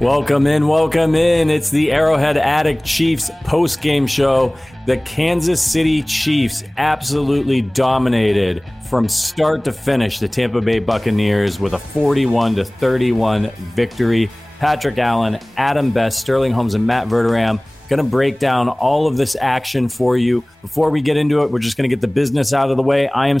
Welcome in, welcome in. It's the Arrowhead Addict Chiefs post game show. The Kansas City Chiefs absolutely dominated from start to finish the Tampa Bay Buccaneers with a 41 to 31 victory. Patrick Allen, Adam Best, Sterling Holmes, and Matt Verderame going to break down all of this action for you. Before we get into it, we're just going to get the business out of the way. I am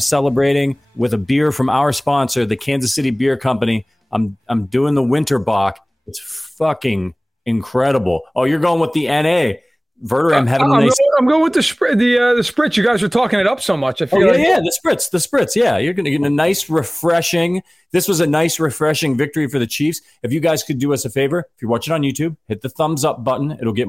celebrating with a beer from our sponsor, the Kansas City Beer Company. I'm I'm doing the Winter Bock. It's fucking incredible. Oh, you're going with the NA. Verderam a I'm, nice. going, I'm going with the spritz. The uh, the spritz. You guys are talking it up so much. I feel Oh, yeah, like yeah, the spritz, the spritz. Yeah, you're going to get a nice, refreshing. This was a nice, refreshing victory for the Chiefs. If you guys could do us a favor, if you're watching on YouTube, hit the thumbs up button. It'll get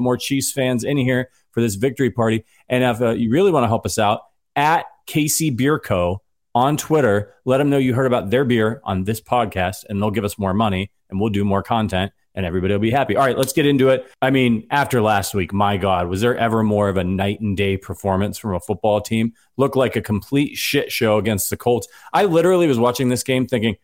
more Chiefs fans in here for this victory party. And if uh, you really want to help us out, at KC Bier Co. on Twitter, let them know you heard about their beer on this podcast, and they'll give us more money, and we'll do more content and everybody will be happy. All right, let's get into it. I mean, after last week, my God, was there ever more of a night and day performance from a football team? Looked like a complete shit show against the Colts. I literally was watching this game thinking,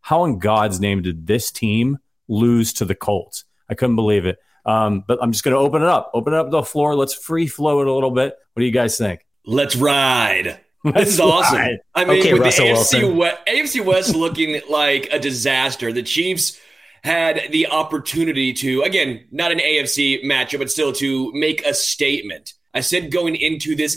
how in God's name did this team lose to the Colts? I couldn't believe it. Um, but I'm just going to open it up, open it up the floor. Let's free flow it a little bit. What do you guys think? Let's ride. Let's This is awesome. ride. I mean, Okay, with Russell the AFC West, AFC West looking like a disaster, the Chiefs had the opportunity to, again, not an AFC matchup, but still to make a statement. I said going into this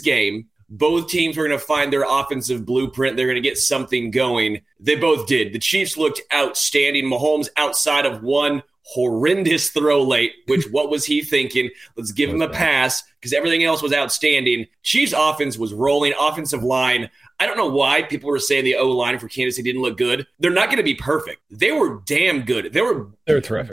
game, both teams were going to find their offensive blueprint. They're going to get something going. They both did. The Chiefs looked outstanding. Mahomes, outside of one horrendous throw late, which what was he thinking? Let's give him a pass because everything else was outstanding. Chiefs offense was rolling, offensive line. I don't know why people were saying the O line for Kansas City didn't look good. They're not going to be perfect. They were damn good. They were they're terrific.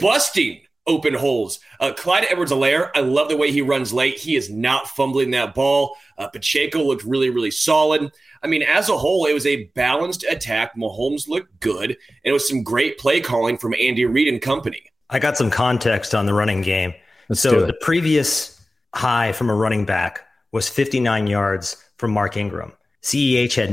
busting open holes. Uh, Clyde Edwards-Helaire, I love the way he runs late. He is not fumbling that ball. Uh, Pacheco looked really, really solid. I mean, as a whole, it was a balanced attack. Mahomes looked good. And it was some great play calling from Andy Reid and company. I got some context on the running game. Let's so the previous high from a running back was 59 yards from Mark Ingram. CEH had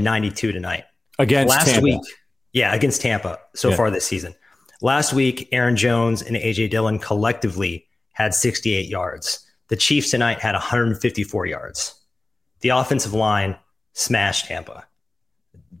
92 tonight. Against Last Tampa. week, yeah, against Tampa so Yeah. far this season. Last week, Aaron Jones and AJ Dillon collectively had 68 yards. The Chiefs tonight had 154 yards. The offensive line smashed Tampa.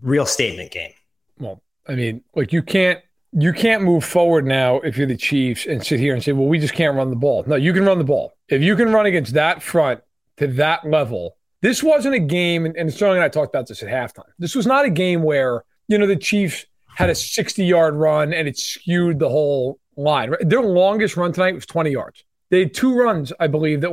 Real statement game. Well, I mean, like you can't you can't move forward now if you're the Chiefs and sit here and say, "Well, we just can't run the ball." No, you can run the ball. If you can run against that front to that level, this wasn't a game. And, Sterling and I talked about this at halftime. This was not a game where you know the Chiefs had a 60 yard run and it skewed the whole line. Their longest run tonight was 20 yards. They had two runs, I believe, that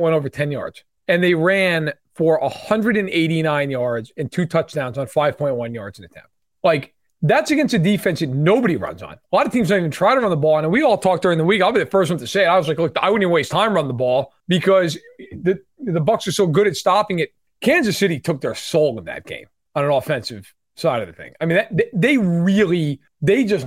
went over 10 yards, and they ran for 189 yards and two touchdowns on 5.1 yards in attempt. Like that's against a defense that nobody runs on. A lot of teams don't even try to run the ball. And we all talked during the week. I'll be the first one to say it. I was like, look, I wouldn't even waste time running the ball because the the Bucks are so good at stopping it. Kansas City took their soul in that game on an offensive side of the thing. I mean, that, they- really they just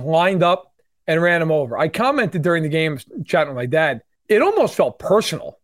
lined up and ran them over. I commented during the game, chatting with my dad. It almost felt personal.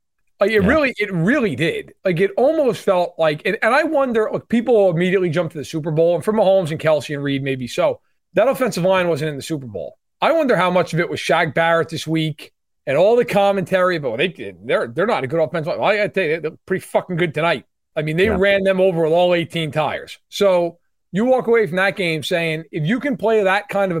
Like it Yeah. really, it really did. Like it almost felt like, and, and I wonder, like people immediately jumped to the Super Bowl, and for Mahomes and Kelce and Reid, maybe so. That offensive line wasn't in the Super Bowl. I wonder how much of it was Shaq Barrett this week and all the commentary about they they're they're not a good offensive line. Well, I gotta tell you, they're pretty fucking good tonight. I mean, they Yeah. ran them over with all 18 tires. So you walk away from that game saying, if you can play that kind of a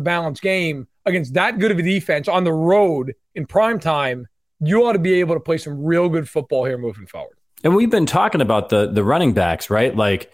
balanced game against that good of a defense on the road in prime time, you ought to be able to play some real good football here moving forward. And we've been talking about the the running backs, right? Like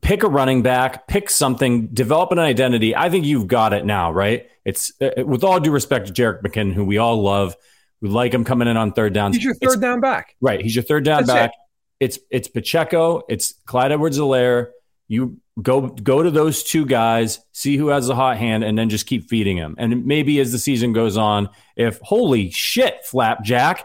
pick a running back, pick something, develop an identity. I think you've got it now, right? It's uh, with all due respect to Jerick McKinnon, who we all love. We like him coming in on third downs. He's your third down back. Right. He's your third down That's back. it. It's it's Pacheco, it's Clyde Edwards-Helaire. You go go to those two guys, see who has the hot hand, and then just keep feeding them. And maybe as the season goes on, if holy shit, Flapjack.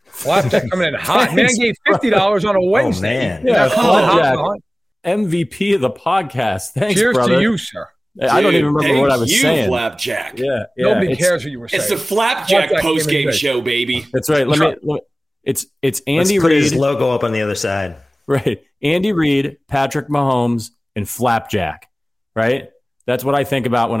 Flapjack coming in hot. Man gave fifty dollars on a oh, Wednesday. man. Yeah, Hot, hot, Flapjack. MVP of the podcast. Thanks, Cheers brother. to you, sir. I don't even remember what I was you, saying. Flapjack. Yeah, yeah, Nobody it's- cares what you were saying. It's the Flapjack Flapjack post game show, baby. That's right. Let me. Let, it's it's Let's Andy put his Reid, logo up on the other side. right? Andy Reid, Patrick Mahomes, and Flapjack, right? That's what I think about when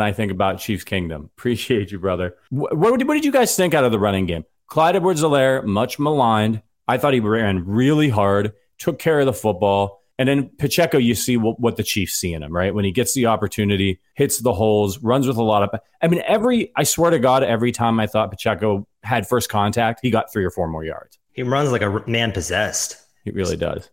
I think about Chiefs Kingdom. Appreciate you, brother. What, what, did, what did you guys think out of the running game? Clyde Edwards-Helaire, much maligned. I thought he ran really hard, took care of the football. And then Pacheco, you see what, what the Chiefs see in him, right? When he gets the opportunity, hits the holes, runs with a lot of. I mean, every, I swear to God, every time I thought Pacheco had first contact, he got three or four more yards. He runs like a man possessed. He really does.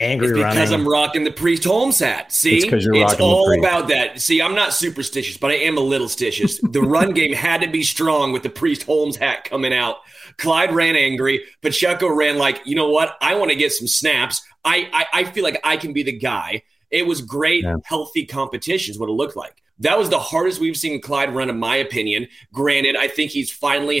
Angry It's because running. I'm rocking the Priest Holmes hat. See, it's, you're rocking the all about that. See, I'm not superstitious, but I am a little stitious. the run game had to be strong with the Priest Holmes hat coming out. Clyde ran angry. Pacheco ran like, you know what? I want to get some snaps. I, I I feel like I can be the guy. It was great, Yeah. healthy competition is what it looked like. That was the hardest we've seen Clyde run, in my opinion. Granted, I think he's finally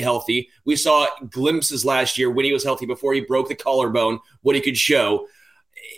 healthy. We saw glimpses last year when he was healthy before he broke the collarbone, what he could show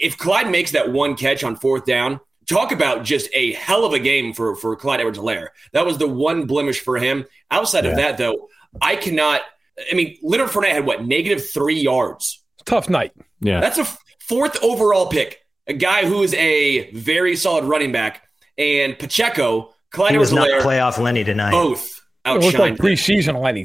if Clyde makes that one catch on fourth down, talk about just a hell of a game for for Clyde Edwards Helaire. That was the one blemish for him. Outside Yeah. of that, though, I cannot. I mean, Leonard Fournette had what negative three yards. Tough night. Yeah. That's a f- fourth overall pick. A guy who is a very solid running back, and Pacheco, Clyde he was Edwards not Helaire, playoff Lenny tonight. both It looked like preseason Lenny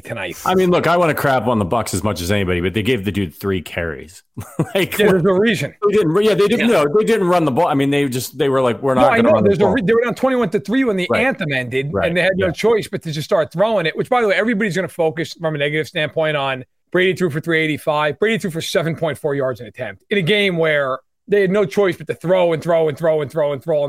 tonight. I mean, look, I want to crap on the Bucks as much as anybody, but they gave the dude three carries. like Yeah, there's a reason. they didn't. Yeah, they didn't. Yeah. No, they didn't run the ball. I mean, they just they were like, we're No, not I know. run the There's a ball. re- they were down 21 to 3 when the Right. anthem ended, Right. and they had no Yeah. choice but to just start throwing it, which, by the way, everybody's going to focus from a negative standpoint on Brady threw for 385. Brady threw for 7.4 yards an attempt in a game where they had no choice but to throw and throw and throw and throw and throw all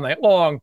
night long.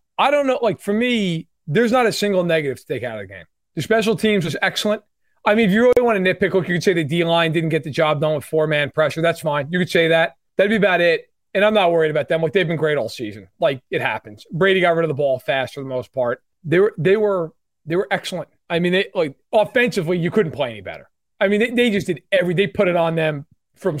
I, don't know. Like, for me, there's not a single negative to take out of the game. The special teams was excellent. I mean, if you really want to nitpick, look, you could say the D line didn't get the job done with four man pressure. That's fine. You could say that. That'd be about it. And I'm not worried about them. Like they've been great all season. Like it happens. Brady got rid of the ball fast for the most part. They were they were they were excellent. I mean, they like offensively, you couldn't play any better. I mean, they, they just did every they put it on them from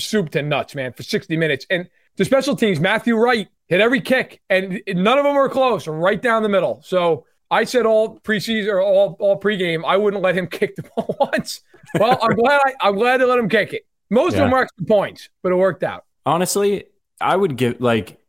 soup to nuts, man, for 60 minutes. And the special teams, Matthew Wright hit every kick, and none of them were close, right down the middle. So I said all preseason or all all pregame, I wouldn't let him kick the ball once. Well, I'm glad I, I'm glad they let him kick it. Most of them were extra points, but it worked out. Honestly, I would give like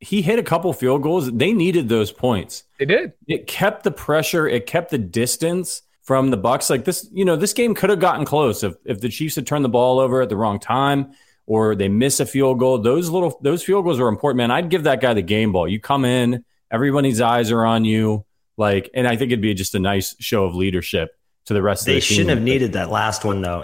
he hit a couple field goals. They needed those points. They did. It kept the pressure. It kept the distance from the Bucks. Like this, you know, this game could have gotten close if if the Chiefs had turned the ball over at the wrong time or they miss a field goal. Those little those field goals are important, man. I'd give that guy the game ball. You come in, everybody's eyes are on you. Like, and I think it'd be just a nice show of leadership to the rest of They the team. They shouldn't have needed that last one though.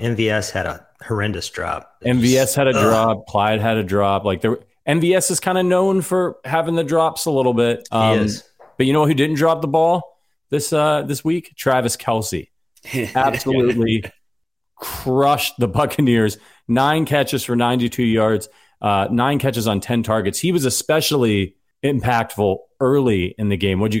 MVS had a horrendous drop. MVS had a Ugh. drop. Clyde had a drop. Like there, MVS is kind of known for having the drops a little bit. Um, he is. But you know who didn't drop the ball this uh, this week? Travis Kelce. Absolutely crushed the Buccaneers. Nine catches for 92 yards. Uh, nine catches on 10 targets. He was especially impactful early in the game. What do you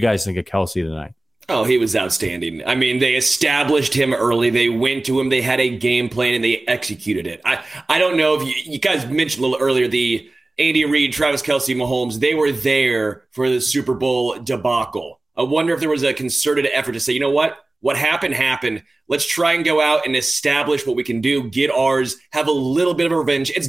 guys think of Kelce tonight? Oh, he was outstanding. I mean, they established him early. They went to him. They had a game plan and they executed it. I, I don't know if you, you guys mentioned a little earlier the Andy Reid, Travis Kelce, Mahomes. They were there for the Super Bowl debacle. I wonder if there was a concerted effort to say, you know what? What happened happened. Let's try and go out and establish what we can do, get ours, have a little bit of a revenge. It's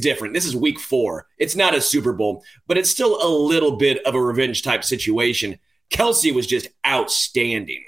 different. This is week four. It's not a Super Bowl, but it's still a little bit of a revenge type situation. Kelce was just outstanding.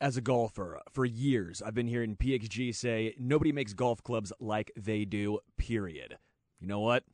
As a golfer, for years, I've been hearing PXG say nobody makes golf clubs like they do, period. You know what?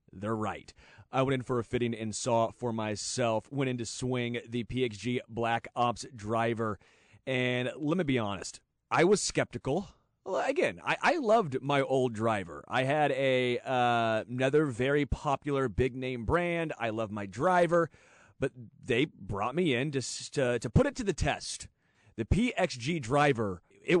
They're right. I went in for a fitting and saw for myself. Went in to swing the PXG Black Ops driver. And let me be honest, I was skeptical. Well, again, I, I loved my old driver. I had a uh, another very popular big name brand. I love my driver, but they brought me in to, to to put it to the test. The PXG driver, it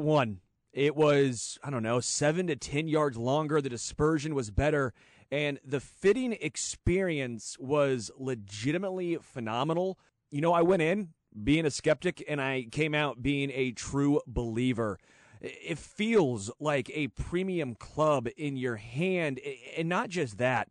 won. It was I don't know seven to ten yards longer. The dispersion was better, and the fitting experience was legitimately phenomenal. You know, I went in being a skeptic, and I came out being a true believer. It feels like a premium club in your hand and not just that.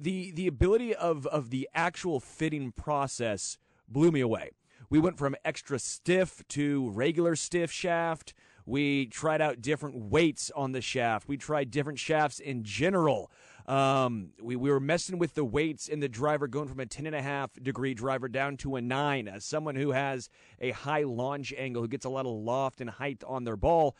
The the ability of of the actual fitting process blew me away. We went from extra stiff to regular stiff shaft. We tried out different weights on the shaft. We tried different shafts in general um, we, we were messing with the weights in the driver, going from a 10 and a half degree driver down to a nine. As someone who has a high launch angle, who gets a lot of loft and height on their ball,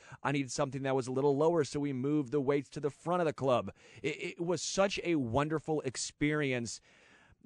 I needed something that was a little lower. So we moved the weights to the front of the club. It, it was such a wonderful experience.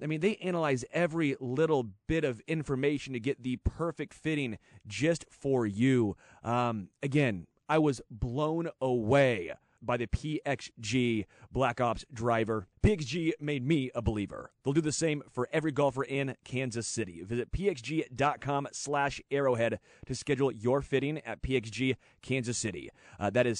I mean, they analyze every little bit of information to get the perfect fitting just for you. Um, again, I was blown away by the PXG Black Ops driver. PXG made me a believer. They'll do the same for every golfer in Kansas City. Visit pxg.com slash arrowhead to schedule your fitting at PXG Kansas City. Uh, that is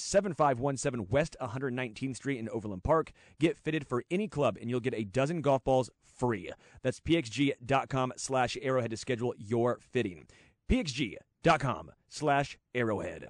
7517 West 119th Street in Overland Park. Get fitted for any club and you'll get a dozen golf balls free. That's pxg.com slash arrowhead to schedule your fitting. pxg.com slash arrowhead.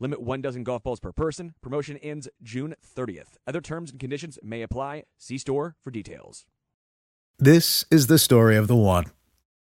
Limit one dozen golf balls per person. Promotion ends June 30th. Other terms and conditions may apply. See store for details. This is the story of the one.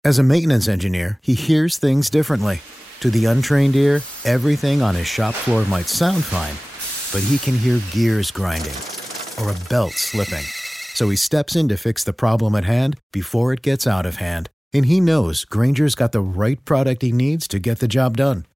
As a maintenance engineer, he hears things differently. To the untrained ear, everything on his shop floor might sound fine, but he can hear gears grinding or a belt slipping. So he steps in to fix the problem at hand before it gets out of hand. And he knows Grainger's got the right product he needs to get the job done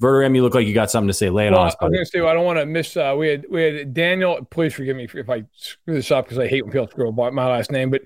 Verderame, you look like you got something to say. Lay it well, on us. I was going to say, I don't want to miss. Uh, we had we had Daniel. Please forgive me if I screw this up because I hate when people screw up my last name. But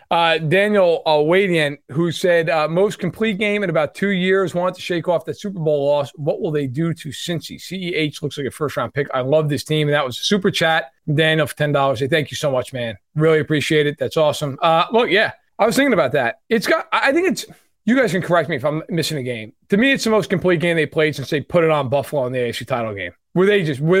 uh, Daniel uh, Wadian, who said uh, most complete game in about two years, wants to shake off that Super Bowl loss. What will they do to Cincy? CEH looks like a first round pick. I love this team, and that was a super chat. Daniel for ten dollars. Say thank you so much, man. Really appreciate it. That's awesome. Uh, look, yeah, I was thinking about that. It's got. I think it's you guys can correct me if I'm missing a game. To me, it's the most complete game they played since they put it on Buffalo in the AFC title game, where they just where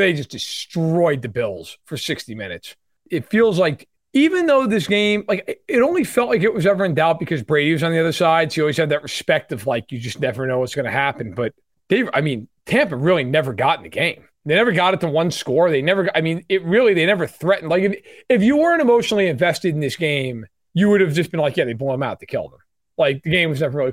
they just destroyed the Bills for 60 minutes. It feels like even though this game, like it only felt like it was ever in doubt because Brady was on the other side. So you always had that respect of like you just never know what's going to happen. But they, I mean, Tampa really never got in the game. They never got it to one score. They never, I mean, it really, they never threatened. Like if, if you weren't emotionally invested in this game, you would have just been like, yeah, they blew them out, they killed them. Like the game was never really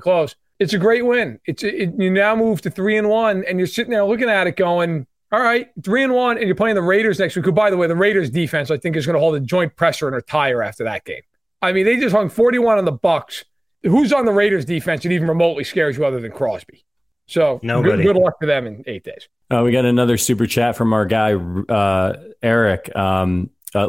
close. It's a great win. It's it, you now move to three and one, and you're sitting there looking at it, going, "All right, three and one," and you're playing the Raiders next week. Who, by the way, the Raiders defense I think is going to hold a joint pressure and retire after that game. I mean, they just hung 41 on the Bucks. Who's on the Raiders defense that even remotely scares you other than Crosby? So good, good, luck to them in eight days. Uh, we got another super chat from our guy uh, Eric. Um, uh,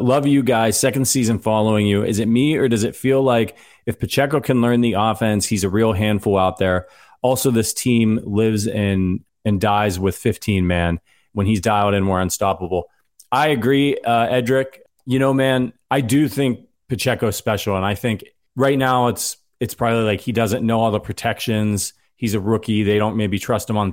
love you guys. Second season following you. Is it me or does it feel like if Pacheco can learn the offense, he's a real handful out there? Also, this team lives in and dies with 15 man. When he's dialed in, we're unstoppable. I agree, uh, Edric. You know, man, I do think Pacheco's special, and I think right now it's it's probably like he doesn't know all the protections. He's a rookie. They don't maybe trust him on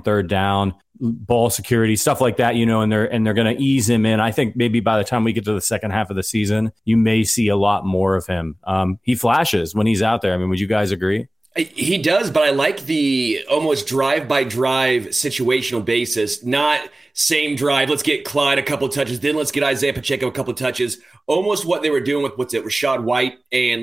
third down, ball security, stuff like that, you know, and they're and they're going to ease him in. I think maybe by the time we get to the second half of the season, you may see a lot more of him. Um, he flashes when he's out there. I mean, would you guys agree? He does, but I like the almost drive by drive situational basis, not same drive. Let's get Clyde a couple touches, then let's get Isaiah Pacheco a couple touches. Almost what they were doing with what's it, Rachaad White and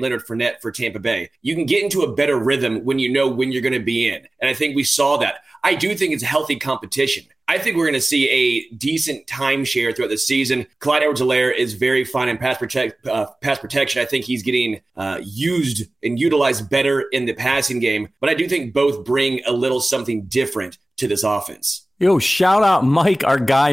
Leonard Fournette for Tampa Bay. You can get into a better rhythm when you know when you're going to be in, and I think we saw that. I do think it's a healthy competition. I think we're going to see a decent timeshare throughout the season. Clyde Edwards-Helaire is very fine in pass, protect, uh, pass protection. I think he's getting uh, used and utilized better in the passing game. But I do think both bring a little something different to this offense. Yo, shout out Mike, our guy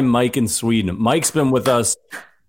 Mike in Sweden. Mike's been with us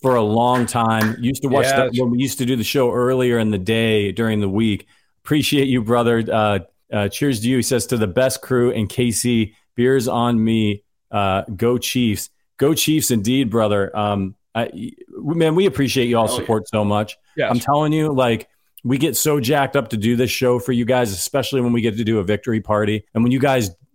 for a long time. Used to watch yeah. that when we used to do the show earlier in the day during the week. Appreciate you, brother. Uh, uh, cheers to you. He says to the best crew and KC. Beers on me. Uh, go Chiefs. Go Chiefs, indeed, brother. Um, I, man, we appreciate you all support so much. Yes. I'm telling you, like we get so jacked up to do this show for you guys, especially when we get to do a victory party and when you guys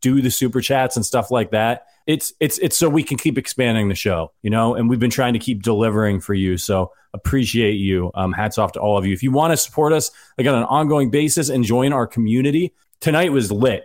do the super chats and stuff like that. It's it's it's so we can keep expanding the show, you know. And we've been trying to keep delivering for you. So appreciate you. Um, hats off to all of you. If you want to support us like on an ongoing basis and join our community, tonight was lit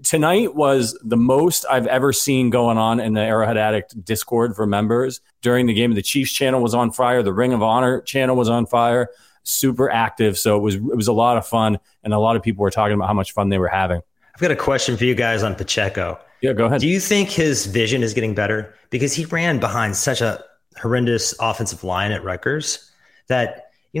tonight was the most I've ever seen going on in the Arrowhead Addict Discord for members during the game. The Chiefs channel was on fire. The Ring of Honor channel was on fire. Super active. So it was it was a lot of fun, and a lot of people were talking about how much fun they were having. I've got a question for you guys on Pacheco. Yeah, go ahead. Do you think his vision is getting better because he ran behind such a horrendous offensive line at Rutgers that you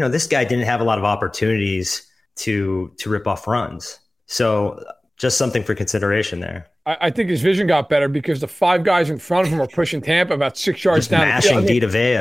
know this guy didn't have a lot of opportunities to to rip off runs. So just something for consideration there. I, I, think his vision got better because the five guys in front of him were pushing Tampa about six yards just down. Mashing.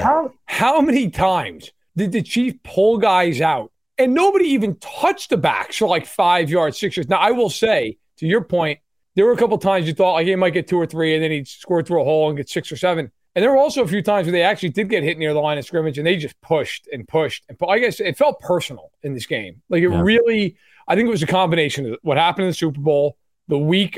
How, how many times did the Chief pull guys out and nobody even touched the backs for like five yards, six yards? Now, I will say, to your point, there were a couple times you thought like he might get two or three and then he scored through a hole and get six or seven. And there were also a few times where they actually did get hit near the line of scrimmage and they just pushed and pushed. And I guess it felt personal in this game. Like it yeah. really I think it was a combination of what happened in the Super Bowl, the week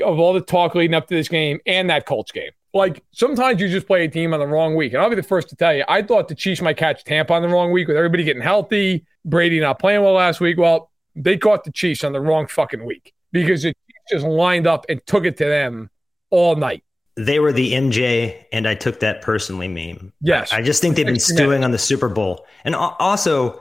of all the talk leading up to this game, and that Colts game. Like sometimes you just play a team on the wrong week. And I'll be the first to tell you, I thought the Chiefs might catch Tampa on the wrong week with everybody getting healthy, Brady not playing well last week. Well, they caught the Chiefs on the wrong fucking week because the Chiefs just lined up and took it to them all night. They were the MJ, and I took that personally meme. Yes. I just think they've been stewing on the Super Bowl. And also,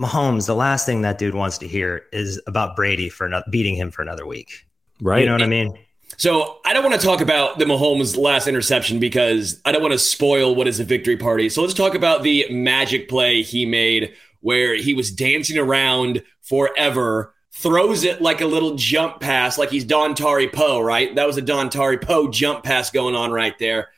Mahomes, the last thing that dude wants to hear is about Brady for not beating him for another week. Right. You know what I mean? So I don't want to talk about the Mahomes last interception because I don't want to spoil what is a victory party. So let's talk about the magic play he made where he was dancing around forever, throws it like a little jump pass, like he's Dontari Poe, right? That was a Dontari Poe jump pass going on right there.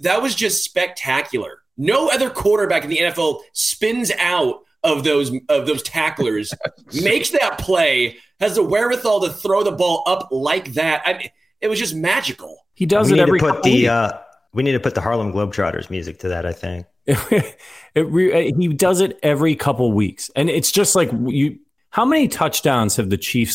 That was just spectacular. No other quarterback in the NFL spins out of those of those tacklers makes that play, has the wherewithal to throw the ball up like that. I mean, it was just magical. He does we it every. Put the uh, we need to put the Harlem Globetrotters music to that. I think it re- he does it every couple weeks, and it's just like you. How many touchdowns have the Chiefs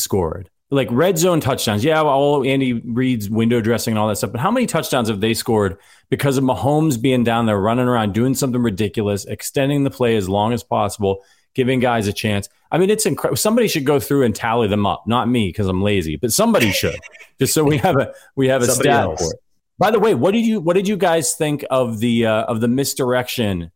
scored? like red zone touchdowns. Yeah, all Andy Reid's window dressing and all that stuff. But how many touchdowns have they scored because of Mahomes being down there running around doing something ridiculous, extending the play as long as possible, giving guys a chance? I mean, it's incredible. Somebody should go through and tally them up. Not me because I'm lazy, but somebody should, just so we have a we have a somebody stat else. for it. By the way, what did you what did you guys think of the uh, of the misdirection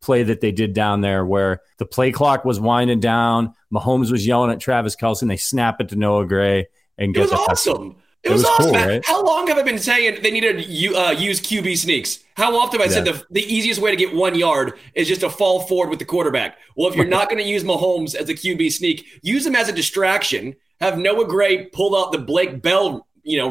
play that they did down there where the play clock was winding down. Mahomes was yelling at Travis Kelce they snap it to Noah Gray and get it was awesome. It, it was, was, awesome. Cool, right? How long have I been saying they needed to uh, use QB sneaks? How often have I yeah. said the, the easiest way to get one yard is just to fall forward with the quarterback? Well, if you're not going to use Mahomes as a QB sneak, use him as a distraction. Have Noah Gray pull out the Blake Bell, you know,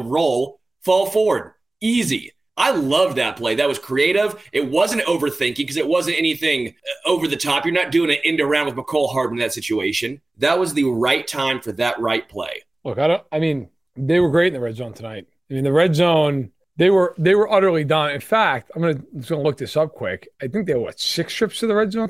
roll, fall forward, easy. I love that play. That was creative. It wasn't overthinking because it wasn't anything uh, over the top. You're not doing an end around with Mecole Hardman in that situation. That was the right time for that right play. Look, I don't. I mean, they were great in the red zone tonight. I mean, the red zone, they were they were utterly done. In fact, I'm gonna just gonna look this up quick. I think they were what six trips to the red zone.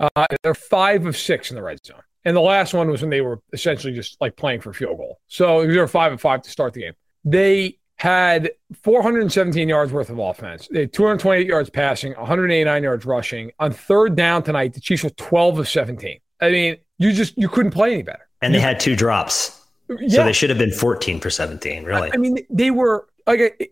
Uh, they're five of six in the red zone, and the last one was when they were essentially just like playing for field goal. So they were five of five to start the game. They had 417 yards worth of offense. They had 228 yards passing, 189 yards rushing. On third down tonight, the Chiefs were 12 of 17. I mean, you just you couldn't play any better. And they had two drops. Yeah. So they should have been 14 for 17, really. I mean, they were like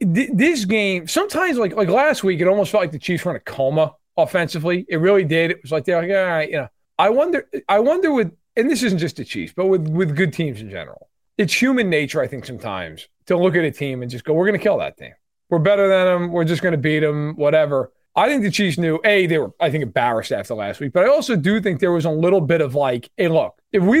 this game. Sometimes, like like last week, it almost felt like the Chiefs were in a coma offensively. It really did. It was like they're like, all right, you know. I wonder. I wonder with, and this isn't just the Chiefs, but with with good teams in general, it's human nature. I think sometimes to look at a team and just go, we're going to kill that team. We're better than them. We're just going to beat them. Whatever. I think the Chiefs knew, A, they were, I think, embarrassed after last week. But I also do think there was a little bit of like, hey, look, if we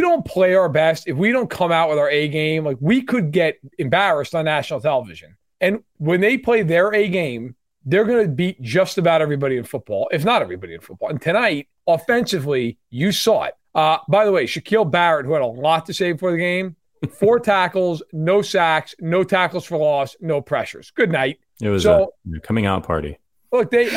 don't play our best, if we don't come out with our A game, like we could get embarrassed on national television. And when they play their A game, they're going to beat just about everybody in football, if not everybody in football. And tonight, offensively, you saw it. Uh, by the way, Shaquille Barrett, who had a lot to say before the game, four tackles, no sacks, no tackles for loss, no pressures. Good night. It was so, a coming out party. Look, they,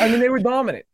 I mean, they were dominant.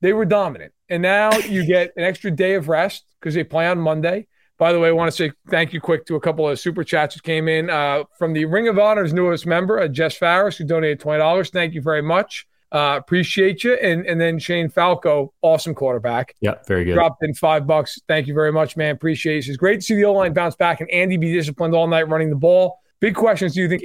They were dominant. And now you get an extra day of rest because they play on Monday. By the way, I want to say thank you quick to a couple of super chats that came in uh, from the Ring of Honor's newest member, uh, Jess Farris, who donated $20. Thank you very much. Uh, appreciate you. And and then Shane Falco, awesome quarterback. Yeah, very good. Dropped in five bucks. Thank you very much, man. Appreciate it. It's great to see the O line bounce back and Andy be disciplined all night running the ball. Big questions. Do you think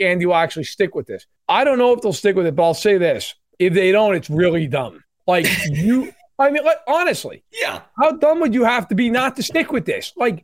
Andy will actually stick with this? I don't know if they'll stick with it, but I'll say this. If they don't, it's really dumb. Like you, I mean, like, honestly, yeah. How dumb would you have to be not to stick with this? Like,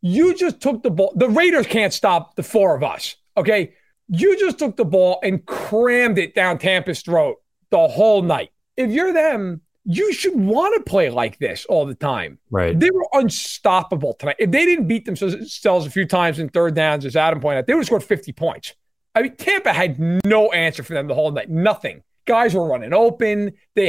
you just took the ball. The Raiders can't stop the four of us. Okay. You just took the ball and crammed it down Tampa's throat the whole night. If you're them, you should want to play like this all the time. Right. They were unstoppable tonight. If they didn't beat themselves a few times in third downs, as Adam pointed out, they would have scored 50 points. I mean, Tampa had no answer for them the whole night. Nothing. Guys were running open. They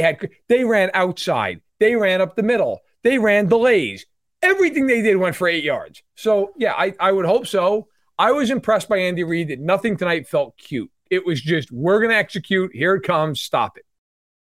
had they ran outside. They ran up the middle. They ran delays. Everything they did went for eight yards. So yeah, I, I would hope so. I was impressed by Andy Reid that nothing tonight felt cute. It was just, we're going to execute. Here it comes. Stop it.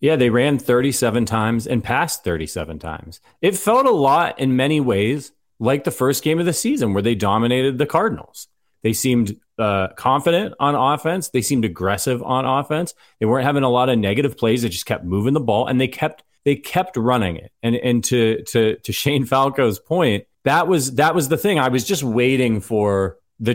Yeah, they ran 37 times and passed 37 times. It felt a lot in many ways like the first game of the season where they dominated the Cardinals. They seemed uh, confident on offense. They seemed aggressive on offense. They weren't having a lot of negative plays. They just kept moving the ball and they kept they kept running it. And and to to to Shane Falco's point, that was that was the thing. I was just waiting for the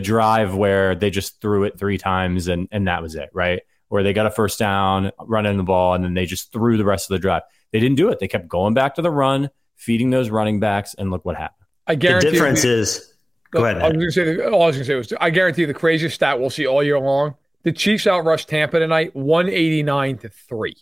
drive where they just threw it three times and and that was it, right? Where they got a first down, running the ball, and then they just threw the rest of the drive. They didn't do it. They kept going back to the run, feeding those running backs, and look what happened. I guarantee the difference the, is. Go oh, ahead. I was going to say. All I was going to say was, I guarantee you the craziest stat we'll see all year long. The Chiefs outrushed Tampa tonight, one eighty nine to three.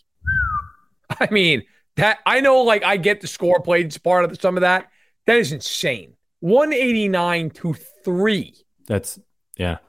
I mean that. I know, like I get the score played. It's part of the, some of that. That is insane. One eighty nine to three. That's yeah.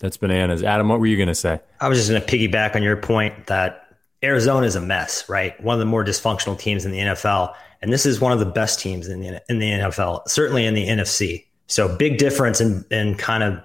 That's bananas. Adam, what were you going to say? I was just going to piggyback on your point that Arizona is a mess, right? One of the more dysfunctional teams in the NFL, and this is one of the best teams in the in the NFL, certainly in the NFC. So big difference in in kind of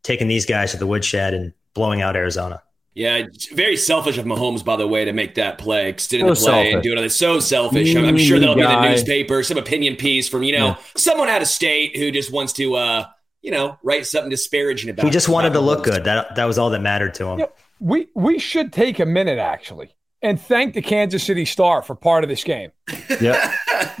taking these guys to the woodshed and blowing out Arizona. Yeah, very selfish of Mahomes, by the way, to make that play, extend so the play selfish. and do it. It's so selfish. I'm, I'm sure that'll be in the newspaper, some opinion piece from you know yeah. someone out of state who just wants to. uh you know, write something disparaging about. He just wanted to look good. That that was all that mattered to him. Yeah, we we should take a minute actually and thank the Kansas City Star for part of this game Yeah.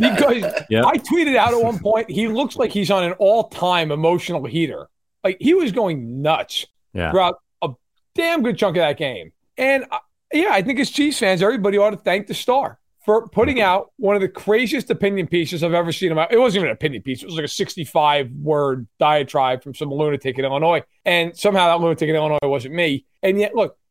because Yeah. I tweeted out at one point he looks like he's on an all-time emotional heater. Like he was going nuts Yeah. throughout a damn good chunk of that game. And uh, yeah, I think as Chiefs fans, everybody ought to thank the Star for putting out one of the craziest opinion pieces I've ever seen. About it wasn't even an opinion piece; it was like a 65 word diatribe from some lunatic in Illinois, and somehow that lunatic in Illinois wasn't me. And yet, look,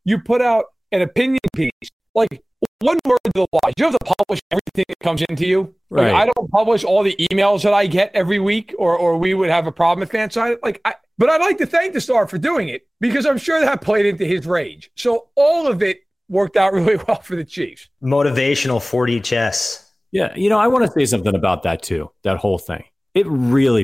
you put out an opinion piece like. One word to the wise. You have to publish everything that comes into you. Like, Right. I don't publish all the emails that I get every week, or or we would have a problem at FanSided. Like, I, but I'd like to thank the star for doing it because I'm sure that played into his rage. So all of it worked out really well for the Chiefs. Motivational 40 chess. Yeah, you know, I want to say something about that too. That whole thing. It really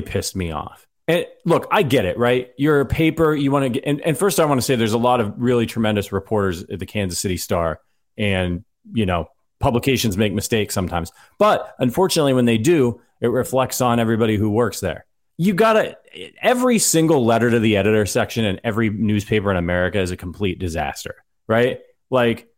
pissed me off. And look, I get it, right? You're a paper, you want to get and, and first I want to say there's a lot of really tremendous reporters at the Kansas City Star and, you know, publications make mistakes sometimes. But unfortunately when they do, it reflects on everybody who works there. You got to every single letter to the editor section in every newspaper in America is a complete disaster, right? Like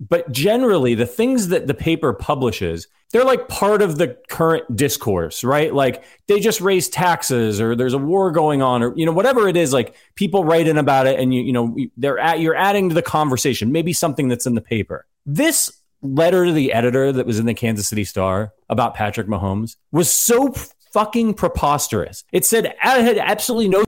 but generally the things that the paper publishes they're like part of the current discourse right? Like they just raise taxes or there's a war going on or you know whatever it is like people write in about it and you you know they're at you're adding to the conversation maybe something that's in the paper. This letter to the editor that was in the Kansas City Star about Patrick Mahomes was so fucking preposterous. It said it had absolutely no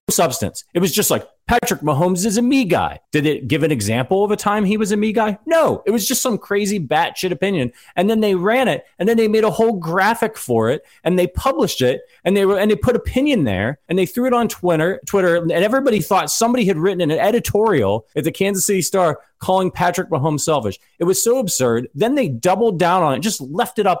substance. It was just like Patrick Mahomes is a me guy. Did it give an example of a time he was a me guy? No, it was just some crazy batshit opinion. And then they ran it, and then they made a whole graphic for it, and they published it, and they were and they put opinion there, and they threw it on Twitter. Twitter, and everybody thought somebody had written an editorial at the Kansas City Star calling Patrick Mahomes selfish. It was so absurd. Then they doubled down on it, just left it up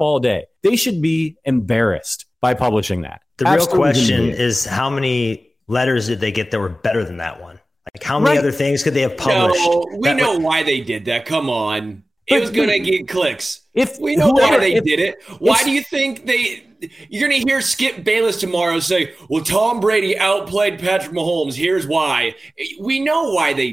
all day. They should be embarrassed by publishing that. The real question is how many letters did they get that were better than that one? Like how many Right. other things could they have published? No, we know were- why they did that. Come on. But- It was going to get clicks. if We know why they if- did it. Why if- do you think they? You're going to hear Skip Bayless tomorrow say, "Well, Tom Brady outplayed Patrick Mahomes. Here's why." We know why they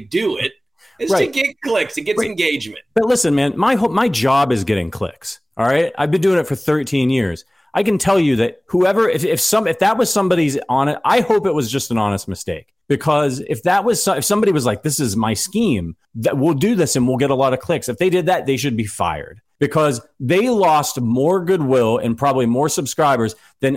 do it. It's to get clicks. It gets Right. engagement. But listen, man, my whole, my job is getting clicks. All right, I've been doing it for 13 years. I can tell you that whoever, if, if some, if that was somebody's on it, I hope it was just an honest mistake. Because if that was, so- if somebody was like, "This is my scheme," that we'll do this and we'll get a lot of clicks. If they did that, they should be fired because they lost more goodwill and probably more subscribers than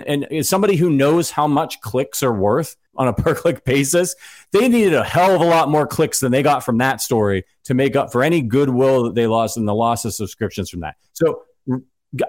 and somebody who knows how much clicks are worth on a per click basis. They needed a hell of a lot more clicks than they got from that story to make up for any goodwill that they lost and the loss of subscriptions from that. So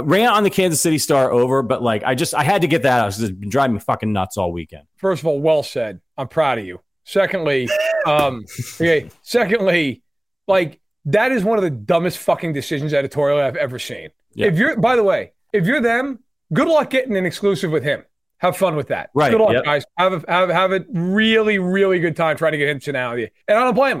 rant on the Kansas City Star over, but like I just I had to get that out because it's been driving me fucking nuts all weekend. First of all, well said. I'm proud of you. Secondly, um, okay. Secondly, like that is one of the dumbest fucking decisions editorial I've ever seen. Yeah. If you're, by the way, if you're them, good luck getting an exclusive with him. Have fun with that. Right, Good luck, yep. guys. Have a have have a really really good time trying to get him to now. And I don't blame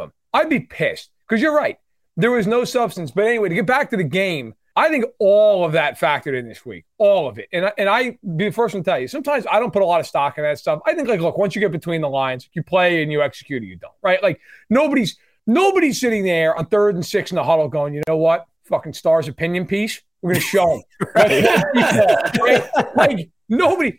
him. I'd be pissed because you're right. There was no substance. But anyway, to get back to the game, I think all of that factored in this week, all of it. And I, and I be the first one to tell you, sometimes I don't put a lot of stock in that stuff. I think like, look, once you get between the lines, you play and you execute, or you don't, right? Like nobody's nobody's sitting there on third and six in the huddle going, you know what, fucking stars opinion piece, we're gonna show them. right? Like nobody,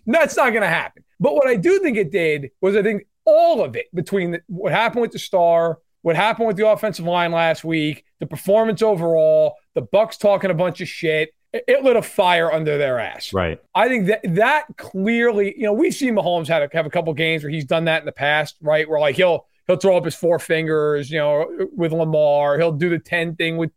that's not gonna happen. But what I do think it did was I think all of it between the, what happened with the star, what happened with the offensive line last week, the performance overall, the Bucks talking a bunch of shit. It, it lit a fire under their ass. Right. I think that that clearly, you know, we've seen Mahomes had a, have a couple games where he's done that in the past, right? Where like he'll he'll throw up his four fingers, you know, with Lamar. He'll do the ten thing with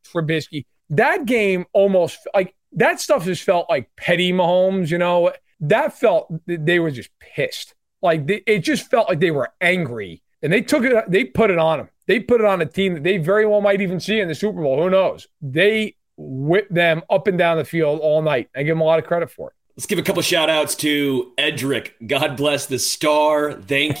Trubisky. That game almost like that stuff just felt like petty Mahomes. You know, that felt they were just pissed. Like they, it just felt like they were angry, and they took it. They put it on him. They put it on a team that they very well might even see in the Super Bowl. Who knows? They whip them up and down the field all night. I give them a lot of credit for it. Let's give a couple shout outs to Edric. God bless the star. Thank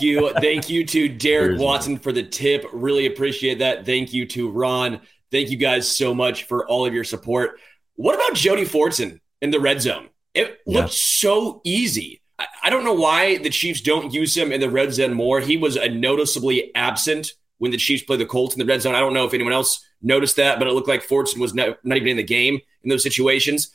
you. Thank you to Derek Cheers, Watson for the tip. Really appreciate that. Thank you to Ron. Thank you guys so much for all of your support. What about Jody Fortson in the red zone? It Yeah. looked so easy I don't know why the Chiefs don't use him in the red zone more. He was a noticeably absent when the Chiefs played the Colts in the red zone. I don't know if anyone else noticed that, but it looked like Fortson was not, not even in the game in those situations.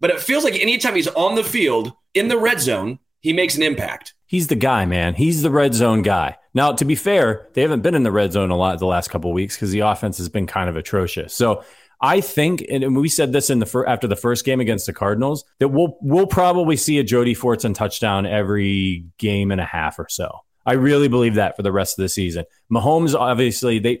But it feels like anytime he's on the field in the red zone, he makes an impact. He's the guy, man. He's the red zone guy. Now, to be fair, they haven't been in the red zone a lot the last couple weeks because the offense has been kind of atrocious. So I think, and we said this in the fir- after the first game against the Cardinals, that we'll we'll probably see a Jody Fortson touchdown every game and a half or so. I really believe that for the rest of the season. Mahomes, obviously, they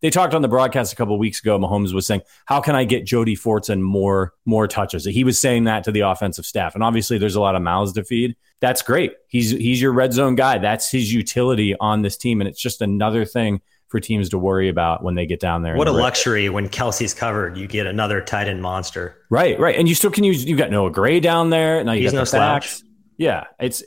they talked on the broadcast a couple weeks ago. Mahomes was saying, "How can I get Jody Fortson more more touches?" He was saying that to the offensive staff, and obviously, there's a lot of mouths to feed. That's great. He's he's your red zone guy. That's his utility on this team, and it's just another thing for teams to worry about when they get down there. What a luxury when Kelce's covered, you get another tight end monster. Right, right, and you still can use. You got Noah Gray down there. Now you He's got no the backs. Yeah, it's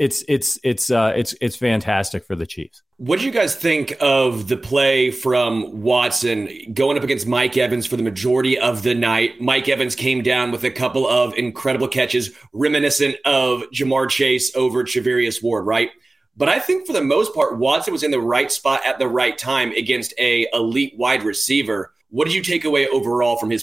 it's it's it's uh, it's it's fantastic for the Chiefs. What do you guys think of the play from Watson going up against Mike Evans for the majority of the night? Mike Evans came down with a couple of incredible catches, reminiscent of Ja'Marr Chase over Charvarius Ward, right? But I think for the most part, Watson was in the right spot at the right time against a elite wide receiver. What did you take away overall from his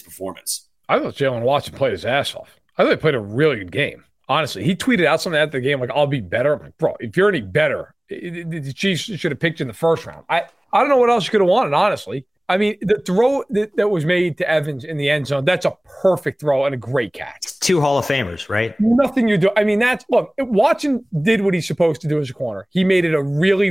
performance? I thought Jaylen Watson played his ass off. I thought he played a really good game. Honestly, he tweeted out something at the game like, "I'll be better." I'm like, bro, if you're any better, the Chiefs should have picked you in the first round. I I don't know what else you could have wanted. Honestly, I mean, the throw that, that was made to Evans in the end zone, that's a perfect throw and a great catch. Two Hall of Famers, right? Nothing you do. I mean, that's look, Watson did what he's supposed to do as a corner. He made it a really,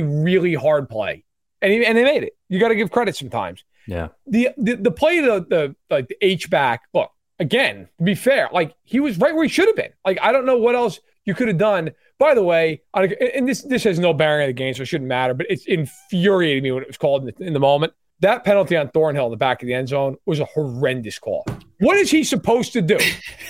really hard play. And he, and they made it. You got to give credit sometimes. Yeah. The the, the play the the like the H back, look, again, to be fair, like he was right where he should have been. Like, I don't know what else you could have done. By the way, and this this has no bearing on the game, so it shouldn't matter, but it's infuriated me when it was called in the, in the moment. That penalty on Thornhill in the back of the end zone was a horrendous call. What is he supposed to do?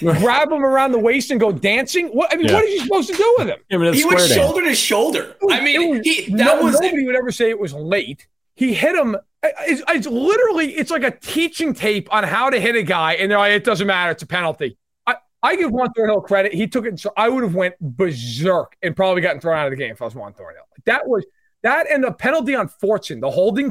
Grab him around the waist and go dancing? What I mean, yeah. what is he supposed to do with him? Yeah, he went shoulder to shoulder. I mean, was, he, that no, was nobody would ever say it was late. He hit him. It's, it's, literally it's like a teaching tape on how to hit a guy, and they're like, it doesn't matter. It's a penalty. I, I give Juan Thornhill credit. He took it. So I would have went berserk and probably gotten thrown out of the game if I was Juan Thornhill. That was that and the penalty on Fortson, the holding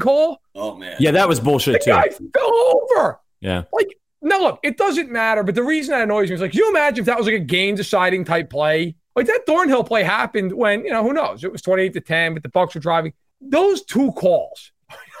call. Oh man, yeah, that was bullshit the too. Guy fell over. Yeah, like now look, it doesn't matter. But the reason that annoys me is like, you imagine if that was like a game deciding type play? Like that Thornhill play happened when you know who knows it was twenty eight to ten, but the Bucs were driving. Those two calls,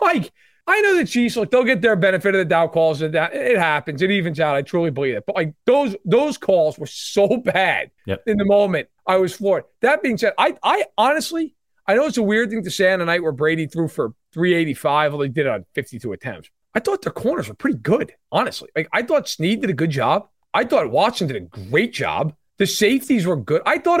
like I know the Chiefs, like they'll get their benefit of the doubt calls. And that it happens, it evens out. I truly believe it. But like those those calls were so bad yep. in the moment. I was floored. That being said, I I honestly I know it's a weird thing to say on a night where Brady threw for 385, although he did it on 52 attempts. I thought their corners were pretty good, honestly. Like I thought Sneed did a good job. I thought Watson did a great job. The safeties were good. I thought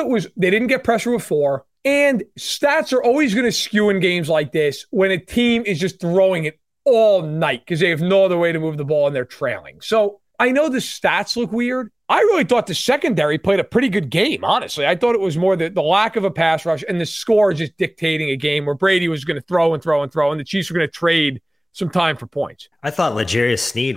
it was they didn't get pressure with four. And stats are always going to skew in games like this when a team is just throwing it all night because they have no other way to move the ball and they're trailing. So I know the stats look weird. I really thought the secondary played a pretty good game, honestly. I thought it was more the, the lack of a pass rush and the score just dictating a game where Brady was going to throw and throw and throw, and the Chiefs were going to trade some time for points. I thought L'Jarius Sneed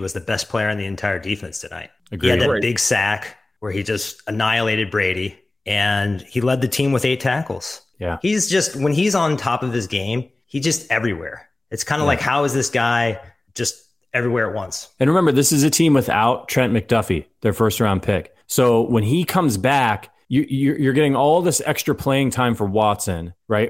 was the best player on the entire defense tonight. Agreed. He had that big sack where he just annihilated Brady, and he led the team with eight tackles. Yeah. He's just, when he's on top of his game, he's just everywhere. It's kind of yeah. like, how is this guy just everywhere at once? And remember, this is a team without Trent McDuffie, their first round pick. So when he comes back, you, you're getting all this extra playing time for Watson, right?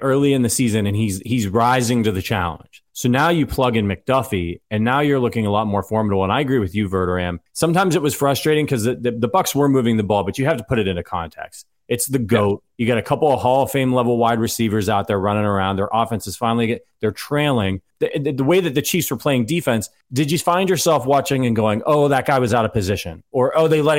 Early in the season, and he's he's rising to the challenge. So now you plug in McDuffie, and now you're looking a lot more formidable. And I agree with you, Verderame. Sometimes it was frustrating because the, the, the Bucs were moving the ball, but you have to put it into context. It's the GOAT. You got a couple of Hall of Fame level wide receivers out there running around. Their offense is finally get, they're trailing. The, the, the, way that the Chiefs were playing defense, did you find yourself watching and going, "Oh, that guy was out of position," or "Oh, they let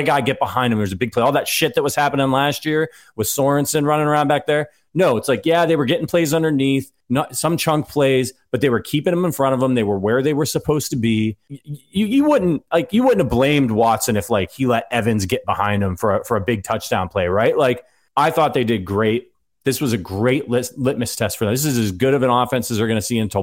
a guy get behind him"? There's a big play. All that shit that was happening last year with Sorensen running around back there. No, it's like yeah, they were getting plays underneath, not some chunk plays, but they were keeping them in front of them. They were where they were supposed to be. You, you wouldn't like you wouldn't have blamed Watson if like he let Evans get behind him for a, for a big touchdown play, right? Like I thought they did great. This was a great lit- litmus test for them. This is as good of an offense as they're going to see until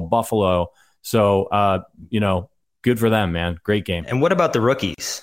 Buffalo. So, uh, you know, good for them, man. Great game. And what about the rookies?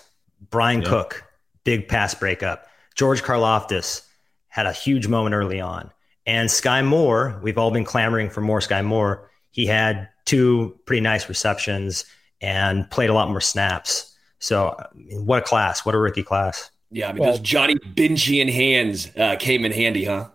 Bryan yeah. Cook, big pass breakup. George Karlaftis had a huge moment early on. And Sky Moore, we've all been clamoring for more Sky Moore. He had two pretty nice receptions and played a lot more snaps. So, I mean, what a class! What a rookie class! Yeah, I mean, well, those Johnny Benchian hands uh, came in handy, huh?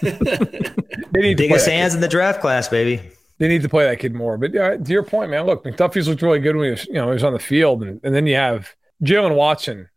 Biggest hands in the draft class, baby. They need to play that kid more. But uh, to your point, man, look, McDuffie's looked really good when he was, you know, he was on the field, and, and then you have Jaylen Watson.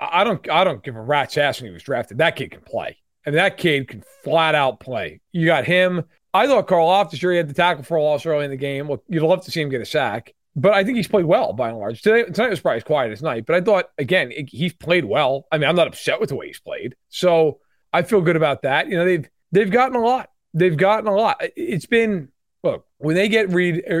I, I don't, I don't give a rat's ass when he was drafted. That kid can play. Mean, that kid can flat out play. You got him. I thought Karlaftis sure he had the tackle for a loss early in the game. Look, you'd love to see him get a sack, but I think he's played well by and large. Today, tonight was probably as quiet as night, but I thought again he's played well. I mean, I'm not upset with the way he's played, so I feel good about that. You know, they've they've gotten a lot. They've gotten a lot. It's been look when they get Reid, er,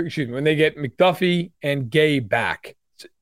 excuse me, when they get McDuffie and Gay back,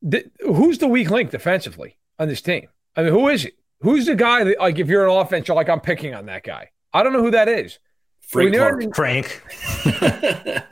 th- who's the weak link defensively on this team? I mean, who is it? Who's the guy that like if you're an offense, you're like I'm picking on that guy. I don't know who that is. Frank. Frank.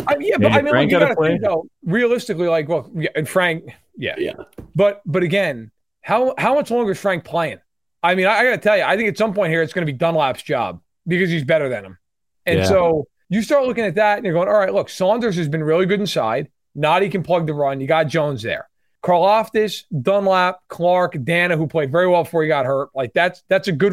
I mean, yeah, but I mean, like, you gotta think though, realistically, like, well, yeah, and Frank, yeah, yeah. But but again, how how much longer is Frank playing? I mean, I, I gotta tell you, I think at some point here it's going to be Dunlap's job because he's better than him, and yeah. so you start looking at that and you're going, all right, look, Saunders has been really good inside. Nnadi can plug the run. You got Jones there. Karlaftis, Dunlap, Clark, Danna, who played very well before he got hurt. Like that's that's a good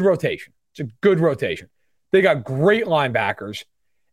rotation. It's a good rotation. They got great linebackers.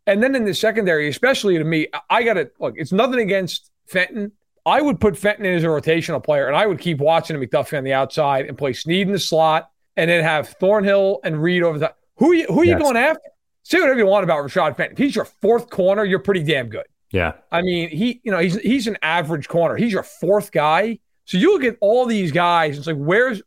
And then in the secondary, especially to me, I got to look, it's nothing against Fenton. I would put Fenton in as a rotational player, and I would keep watching McDuffie on the outside and play Sneed in the slot, and then have Thornhill and Reid over the. Who are you, who are yes. you going after? Say whatever you want about Rashad Fenton. If he's your fourth corner, you're pretty damn good. Yeah. I mean, he, you know, he's he's an average corner. He's your fourth guy. So you look at all these guys, it's like, where's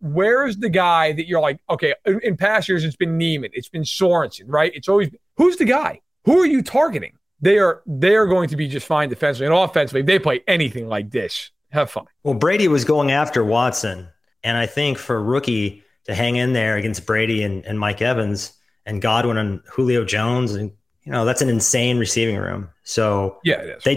where's the guy that you're like, okay, in, in past years it's been Niemann, it's been Sorensen, right? It's always who's the guy? Who are you targeting? They are they are going to be just fine defensively and offensively. If they play anything like this, have fun. Well, Brady was going after Watson, and I think for a rookie to hang in there against Brady and, and Mike Evans and Godwin and Julio Jones, and you know that's an insane receiving room. So yeah, they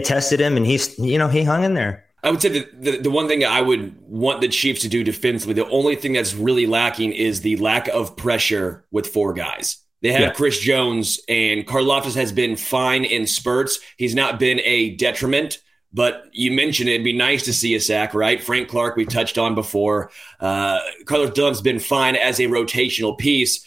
tested him, and he's you know he hung in there. I would say that the, the one thing I would want the Chiefs to do defensively, the only thing that's really lacking is the lack of pressure with four guys. They have yeah. Chris Jones and Karlaftis has been fine in spurts. He's not been a detriment, but you mentioned it, it'd be nice to see a sack, right? Frank Clark, we touched on before. Uh, Carlos Dunn's been fine as a rotational piece,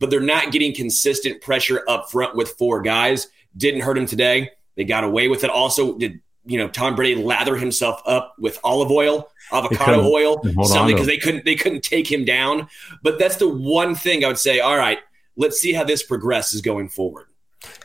but they're not getting consistent pressure up front with four guys. Didn't hurt him today. They got away with it. Also, did you know Tom Brady lather himself up with olive oil, avocado oil, something because they couldn't they couldn't take him down. But that's the one thing I would say. All right, let's see how this progresses going forward.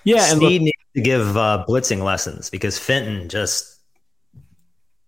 Yeah, and Sneed needs to give uh, blitzing lessons because Fenton just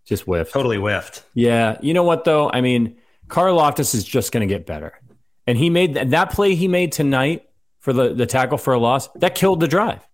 just whiffed, totally whiffed. Yeah, you know what though? I mean, Karlaftis is just going to get better, and he made that, that play he made tonight for the the tackle for a loss that killed the drive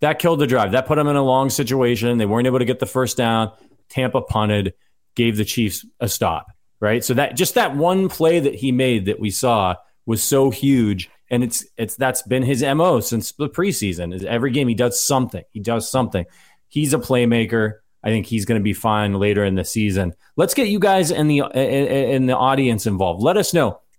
that killed the drive. That put them in a long situation. They weren't able to get the first down. Tampa punted, gave the Chiefs a stop. Right. So that just that one play that he made that we saw was so huge. And it's it's that's been his MO since the preseason. Is every game he does something. He does something. He's a playmaker. I think he's going to be fine later in the season. Let's get you guys in the in the audience involved. Let us know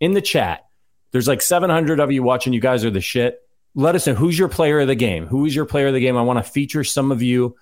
in the chat. There's like 700 of you watching. You guys are the shit let us know who's your player of the game. Who is your player of the game? I want to feature some of you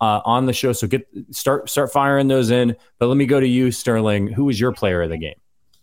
uh, on the show. So get start start firing those in. But let me go to you, Sterling. Who is your player of the game?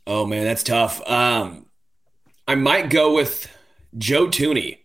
Oh man, that's tough. Um, I might go with Joe Thuney.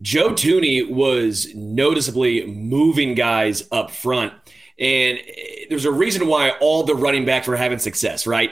Joe Thuney was noticeably moving guys up front. And there's a reason why all the running backs were having success, right?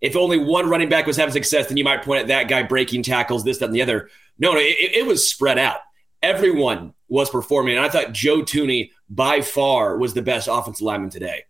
If only one running back was having success, then you might point at that guy breaking tackles, this, that, and the other. No, no, it, it was spread out. Everyone was performing. And I thought Joe Thuney by far was the best offensive lineman today.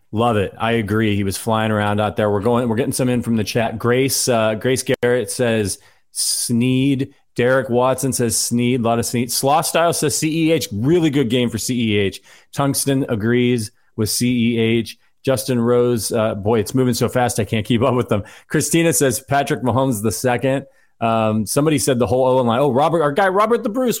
Love it. I agree. He was flying around out there. We're going. We're getting some in from the chat. Grace uh, Grace Garrett says Sneed. Derek Watson says Sneed. A lot of Sneed. Slaw Style says CEH. Really good game for CEH. Tungsten agrees with CEH. Justin Rose. Uh, boy, it's moving so fast. I can't keep up with them. Christina says Patrick Mahomes the second. Um, somebody said the whole O line. Oh, Robert, our guy Robert the Bruce.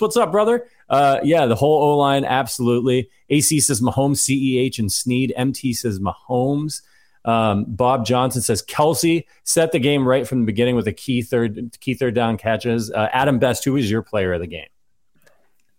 What's up, brother? Uh, yeah, the whole O line, absolutely. AC says Mahomes, CEH, and Sneed. MT says Mahomes. Um, Bob Johnson says Kelce set the game right from the beginning with a key third key third down catches. Uh, Adam Best, who is your player of the game?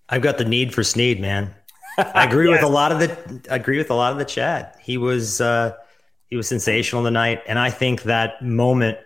I've got the need for Sneed, man. I agree yes. with a lot of the I agree with a lot of the chat. He was uh, he was sensational tonight, and I think that moment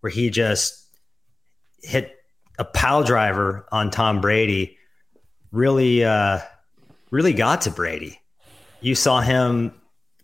where he just hit a pile driver on Tom Brady really uh, really got to Brady. You saw him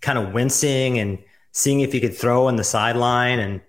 kind of wincing and seeing if he could throw in the sideline. And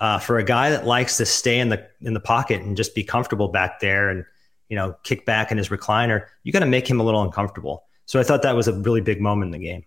uh, for a guy that likes to stay in the in the pocket and just be comfortable back there and you know kick back in his recliner, you got to make him a little uncomfortable. So I thought that was a really big moment in the game.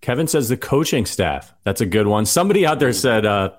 Kevin says the coaching staff. That's a good one. Somebody out there said uh,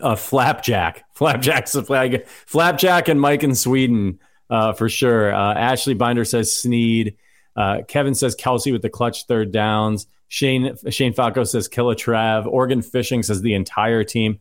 uh, Flapjack. Flapjack's flag. Flapjack and Mike in Sweden uh, for sure. Uh, Ashley Binder says Sneed. Uh, Kevin says Kelce with the clutch third downs. Shane Shane Falco says Killer Trav. Oregon Fishing says the entire team.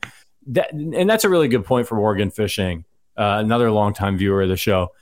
That, and that's a really good point for Oregon Fishing, uh, another longtime viewer of the show.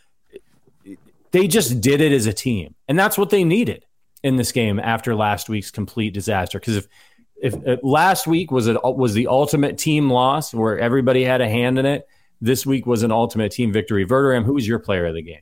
They just did it as a team, and that's what they needed in this game after last week's complete disaster. Because if, if last week was a, was the ultimate team loss where everybody had a hand in it, this week was an ultimate team victory. Verderame, who was your player of the game?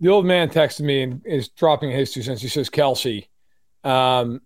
The old man texted me and is dropping his two cents. He says Kelce. Um,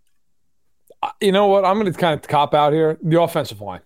you know what? I'm going to kind of cop out here. The offensive line,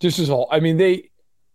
just as whole. I mean, they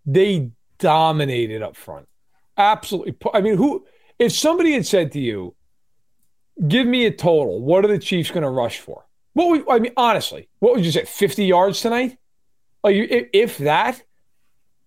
they dominated up front. Absolutely. I mean, who? If somebody had said to you, "Give me a total. What are the Chiefs going to rush for?" What would I mean? Honestly, what would you say? 50 yards tonight? Like, if, that,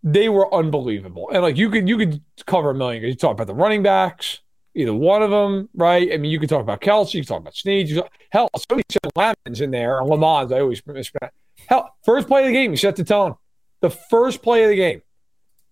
they were unbelievable. And like, you could you could cover a million. You talk about the running backs either one of them, right? I mean, you can talk about Kelce, you can talk about Sneed. You hell, somebody said Lemons in there, or Lamont. I always mispronounce. Hell, first play of the game, you set the tone. The first play of the game.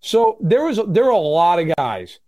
So there was there were a lot of guys,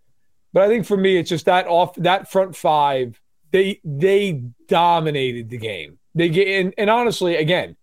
but I think for me, it's just that off that front five. They they dominated the game. They get and, and honestly, again,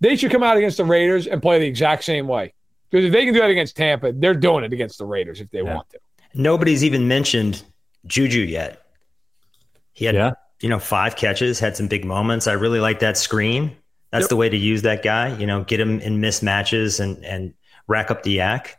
they should come out against the Raiders and play the exact same way. Because if they can do that against Tampa, they're doing it against the Raiders if they yeah. want to. Nobody's even mentioned Juju yet. He had, yeah. you know, five catches, had some big moments. I really like that screen. That's yep. the way to use that guy. You know, get him in mismatches and and rack up the YAC.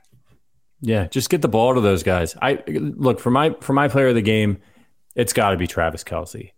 Yeah, just get the ball to those guys. I look for my for my player of the game. It's got to be Travis Kelce.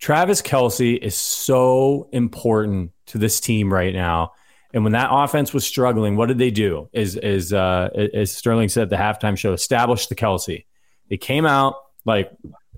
Travis Kelce is so important to this team right now. And when that offense was struggling, what did they do? Is is uh, as Sterling said the halftime show, establish the Kelce. They came out, like,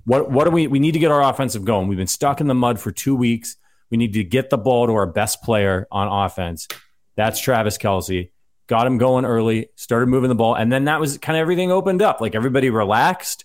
what what do we we need to get our offensive going? We've been stuck in the mud for two weeks. We need to get the ball to our best player on offense. That's Travis Kelce. Got him going early, started moving the ball, and then that was kind of everything opened up. Like everybody relaxed.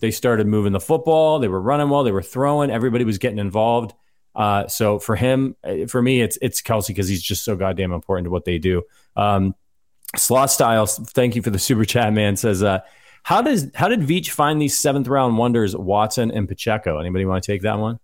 They started moving the football. They were running well. They were throwing. Everybody was getting involved. Uh, so for him, uh, for me, it's it's Kelce because he's just so goddamn important to what they do. Um, Sloth Styles, thank you for the super chat, man. Says uh, how does how did Veach find these seventh round wonders, Watson and Pacheco? Anybody want to take that one?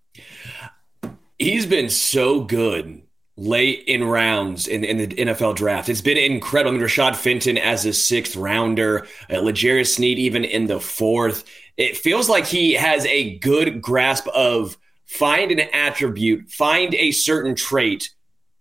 He's been so good late in rounds in, in the NFL draft. It's been incredible. I mean, Rashad Fenton as a sixth rounder, uh, L'Jarius Sneed even in the fourth. It feels like he has a good grasp of find an attribute, find a certain trait,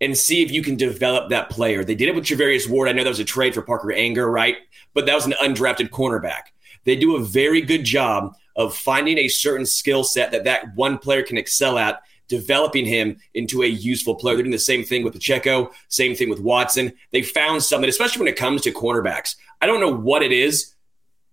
and see if you can develop that player. They did it with Charvarius Ward. I know that was a trade for Parker Ehinger, right? But that was an undrafted cornerback. They do a very good job of finding a certain skill set that that one player can excel at, developing him into a useful player. They're doing the same thing with Pacheco, same thing with Watson. They found something, especially when it comes to cornerbacks. I don't know what it is,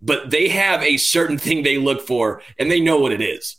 but they have a certain thing they look for, and they know what it is.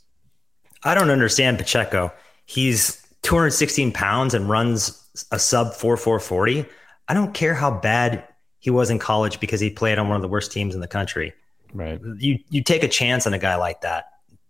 I don't understand Pacheco. He's 216 pounds and runs a sub 4440. I don't care how bad he was in college because he played on one of the worst teams in the country. Right. You you take a chance on a guy like that.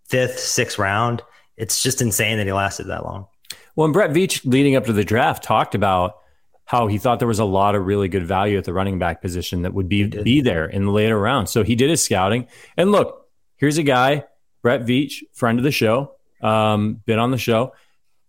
Fifth, sixth round. It's just insane that he lasted that long. Well, and Brett Veach leading up to the draft talked about how he thought there was a lot of really good value at the running back position that would be be there in the later rounds. So he did his scouting. And look, here's a guy, Brett Veach, friend of the show, um, been on the show.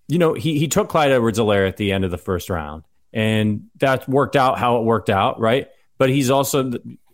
You know, he he took Clyde Edwards-Helaire at the end of the first round, and that worked out how it worked out, right? But he's also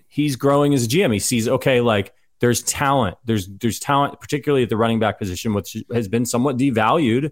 he's growing as a GM. He sees okay, like there's talent, there's there's talent, particularly at the running back position, which has been somewhat devalued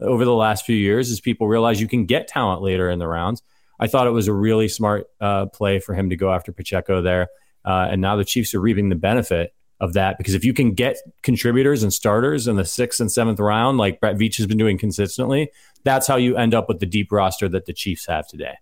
over the last few years as people realize you can get talent later in the rounds. I thought it was a really smart uh, play for him to go after Pacheco there. Uh, and now the Chiefs are reaping the benefit of that because if you can get contributors and starters in the sixth and seventh round, like Brett Veach has been doing consistently, that's how you end up with the deep roster that the Chiefs have today.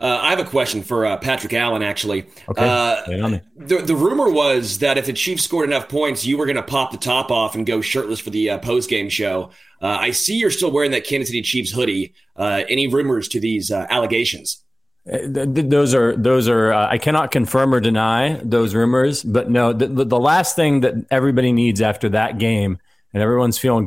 Uh, I have a question for uh, Patrick Allen, actually. Okay. Uh, the, the rumor was that if the Chiefs scored enough points, you were going to pop the top off and go shirtless for the uh, post game show. Uh, I see you're still wearing that Kansas City Chiefs hoodie. Uh, any rumors to these allegations? Those are those are. I cannot confirm or deny those rumors, but no. The, the last thing that everybody needs after that game and everyone's feeling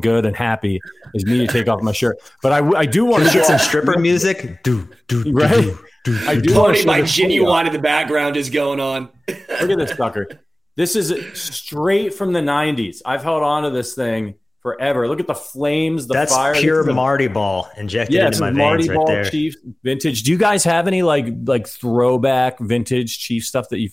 good and happy is me to take off my shirt. But I, I do want to get some stripper music. Do do right. Do, do, I do Pony by Ginuwine in the background is going on. Look at this sucker. This is straight from the '90s. I've held on to this thing forever. Look at the flames, the That's fire. pure Marty ball injected yeah, into my Marty veins ball right there. Chief vintage. Do you guys have any like like throwback vintage Chief stuff that you've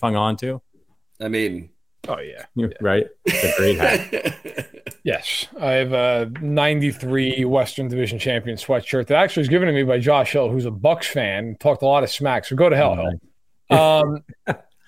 hung on to? I mean, oh yeah, You're, right. It's a great hat. yes, I have a '93 Western Division champion sweatshirt that actually was given to me by Josh Hill, who's a Bucs fan. Talked a lot of smack. So go to hell, Hill. Um,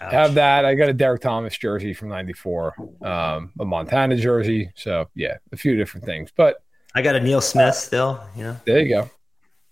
have that. I got a Derrick Thomas jersey from '94, um, a Montana jersey. So yeah, a few different things. But I got a Neil Smith still. You know, there you go,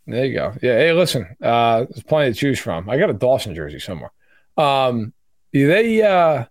there you go. Yeah. Hey, listen, uh, there's plenty to choose from. I got a Dawson jersey somewhere. Um, do they uh,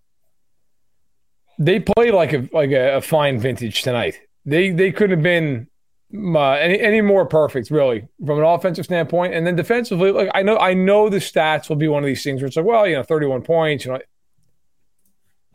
they played like a like a, a fine vintage tonight. They they couldn't have been uh, any any more perfect, really, from an offensive standpoint. And then defensively, like I know I know the stats will be one of these things where it's like, well, you know, 31 points, you know.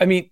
I mean,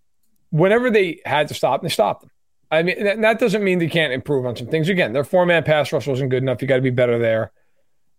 whenever they had to stop, they stopped them. I mean, that, that doesn't mean they can't improve on some things. Again, their four man pass rush wasn't good enough. You got to be better there.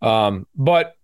Um, but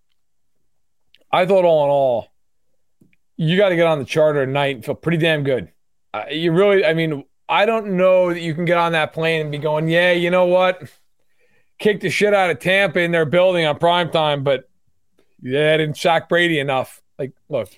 I thought all in all, you got to get on the charter tonight and feel pretty damn good. Uh, you really, I mean, I don't know that you can get on that plane and be going, yeah, you know what? Kick the shit out of Tampa in their building on prime time, but yeah, I didn't shock Brady enough. Like, look,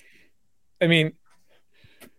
I mean,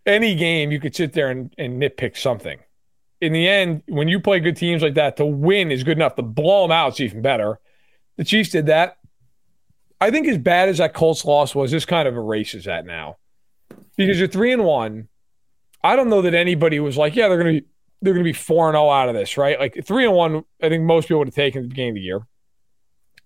any game you could sit there and, and nitpick something. In the end, when you play good teams like that, to win is good enough. To blow them out is even better. The Chiefs did that. I think as bad as that Colts loss was, this kind of erases that now. Because you're three and one I don't know that anybody was like, yeah, they're gonna be they're gonna be four and zero oh out of this, right? Like three and one. I think most people would have taken at the beginning of the year.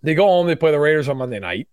They go home, they play the Raiders on Monday night.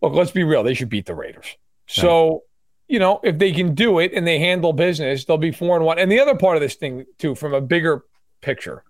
Look, let's be real. They should beat the Raiders. So, you know, if they can do it and they handle business, they'll be four and one. And the other part of this thing, too, from a bigger picture,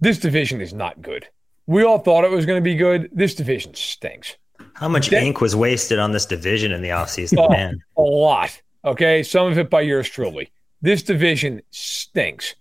this division is not good. We all thought it was going to be good. This division stinks. How much ink was wasted on this division in the offseason, oh, man? A lot. Okay. Some of it by yours truly. This division stinks.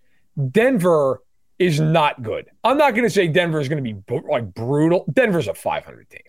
Denver is not good. I'm not going to say Denver is going to be like brutal. Denver's a 500 team.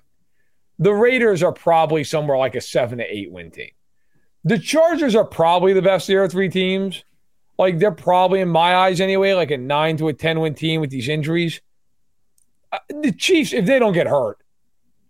The Raiders are probably somewhere like a seven to eight win team. The Chargers are probably the best of the three teams. Like they're probably in my eyes anyway, like a nine to a 10 win team with these injuries. Uh, the Chiefs, if they don't get hurt,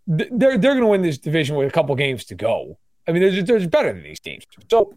they're, they're going to win this division with a couple games to go. I mean, there's, there's better than these teams. So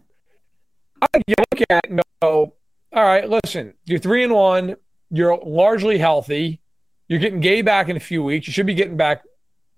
I you look at and go, all right, listen, you're three and one. You're largely healthy. You're getting Gay back in a few weeks. You should be getting back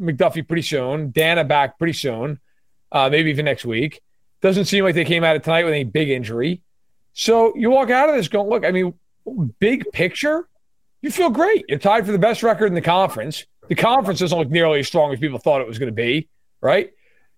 McDuffie pretty soon. Danna back pretty soon, uh, maybe even next week. Doesn't seem like they came out of tonight with any big injury. So you walk out of this going, look, I mean, big picture, you feel great. You're tied for the best record in the conference. The conference doesn't look nearly as strong as people thought it was going to be, right?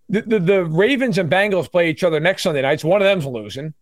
The, the, the Ravens and Bengals play each other next Sunday nights. One of them's losing.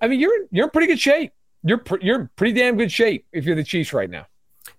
I mean, you're you're in pretty good shape. You're pr- you're in pretty damn good shape if you're the Chiefs right now.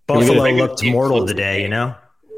Buffalo looked mortal today, you know.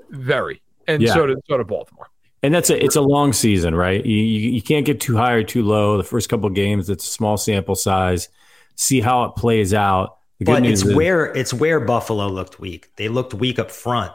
Very, and yeah. so did so did Baltimore. And that's a it's a long season, right? You, you, you can't get too high or too low. The first couple games, it's a small sample size. See how it plays out. The but it's is, where it's where Buffalo looked weak. They looked weak up front,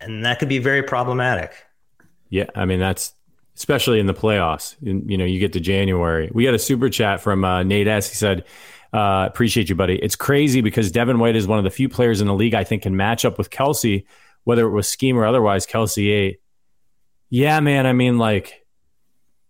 and that could be very problematic. Yeah, I mean that's especially in the playoffs. You, you know, you get to January. We got a super chat from uh, Nate S. He said, uh, "Appreciate you, buddy. It's crazy because Devin White is one of the few players in the league I think can match up with Kelce, whether it was scheme or otherwise. Kelce ate. Yeah, man. I mean, like,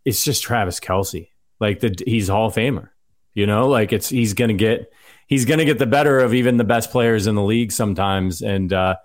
it's just Travis Kelce. Like the he's Hall of Famer. You know, like it's he's gonna get he's going to get the better of even the best players in the league sometimes. And uh,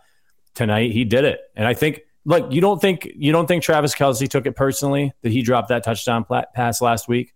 tonight he did it. And I think, look, you don't think you don't think Travis Kelce took it personally that he dropped that touchdown pass last week?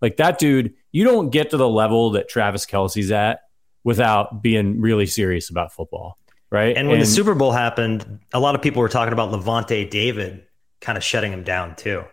Like that dude, you don't get to the level that Travis Kelce's at without being really serious about football, right? And when and, the Super Bowl happened, a lot of people were talking about Lavonte David kind of shutting him down too.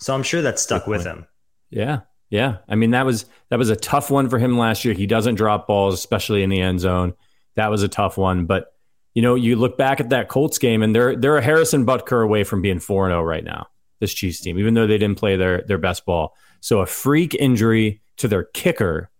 So I'm sure that stuck with him. Yeah. Yeah. I mean, that was that was a tough one for him last year. He doesn't drop balls, especially in the end zone. That was a tough one. But you know, you look back at that Colts game and they're they're a Harrison Butker away from being 4-0 right now, this Chiefs team, even though they didn't play their their best ball. So a freak injury to their kicker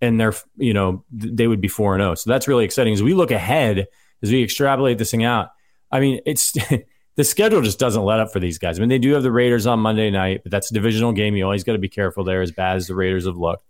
and they're you know, they would be 4-0. So that's really exciting. As we look ahead, as we extrapolate this thing out, I mean, it's the schedule just doesn't let up for these guys. I mean, they do have the Raiders on Monday night, but that's a divisional game. You always got to be careful there, as bad as the Raiders have looked.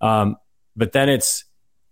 Um, but then it's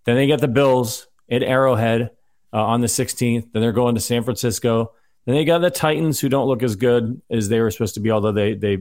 then they get the Bills at Arrowhead uh, on the 16th. Then they're going to San Francisco. Then they got the Titans, who don't look as good as they were supposed to be, although they they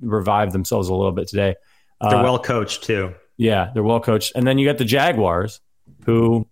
revived themselves a little bit today. Uh, they're well coached too. Yeah, they're well coached. And then you got the Jaguars, who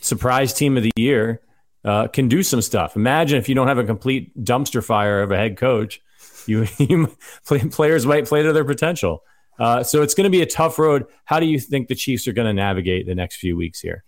surprise team of the year uh, can do some stuff. Imagine if you don't have a complete dumpster fire of a head coach, you, you players might play to their potential. Uh, so it's going to be a tough road. How do you think the Chiefs are going to navigate the next few weeks here?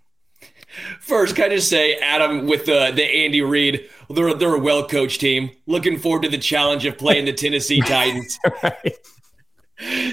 First, can I just say, Adam, with the the Andy Reid, they're they're a well coached team. Looking forward to the challenge of playing the Tennessee Titans. right.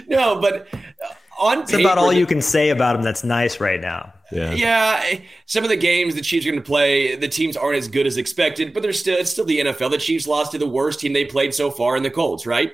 No, but on it's paper, about all you can say about them. That's nice right now. Yeah. Yeah. Some of the games the Chiefs are going to play, the teams aren't as good as expected, but they're still it's still the NFL. The Chiefs lost to the worst team they played so far in the Colts, right?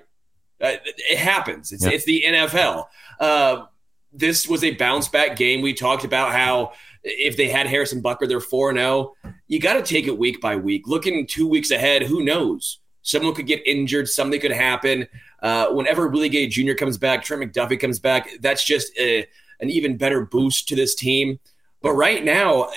Uh, it happens. It's it's the NFL. Uh, this was a bounce back game. We talked about how if they had Harrison Butker, they're 4 0. You got to take it week by week. Looking two weeks ahead, who knows? Someone could get injured, something could happen. Uh, whenever Willie Gay Jr. comes back, Trent McDuffie comes back, that's just a, an even better boost to this team. But right now,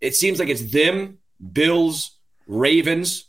it seems like it's them, Bills, Ravens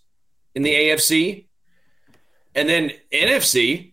in the AFC. And then NFC,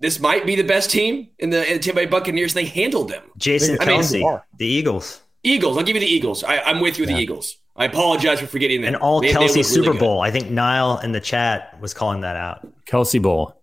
this might be the best team in the, in the Tampa Bay Buccaneers. They handled them. Jason Kelce, I mean, the Eagles. Eagles. I'll give you the Eagles. I, am with you with yeah. the Eagles. I apologize for forgetting that. An all they, Kelce they Super Bowl. I think Niall in the chat was calling that out. Kelce Bowl.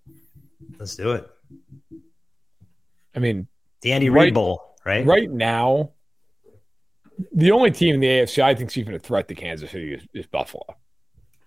Let's do it. I mean, the Andy Reid Bowl, right? Right now, the only team in the AFC I think is even a threat to Kansas City is, is Buffalo.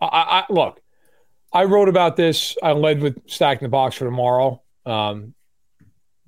I, I, look, I wrote about this. I led with stacking the box for tomorrow. Um,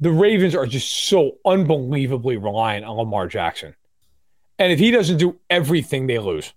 the Ravens are just so unbelievably reliant on Lamar Jackson. And if he doesn't do everything, they lose.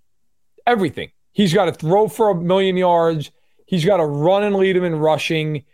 Everything. He's got to throw for a million yards. He's got to run and lead them in rushing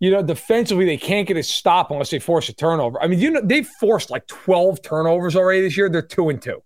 you know, defensively they can't get a stop unless they force a turnover. I mean, you know, they've forced like 12 turnovers already this year. They're two and two.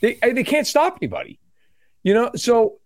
They they can't stop anybody. You know, so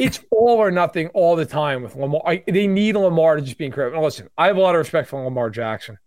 it's all or nothing all the time with Lamar. I, they need Lamar to just be incredible. Now, listen, I have a lot of respect for Lamar Jackson.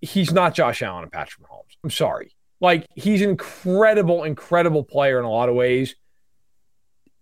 He's not Josh Allen and Patrick Mahomes. I'm sorry. Like he's an incredible, incredible player in a lot of ways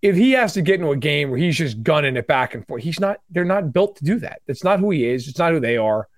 if he has to get into a game where he's just gunning it back and forth, he's not, they're not built to do that. That's not who he is. It's not who they are.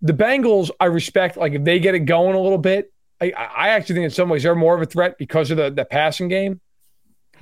The Bengals, I respect, like if they get it going a little bit, I, I actually think in some ways they're more of a threat because of the, the passing game.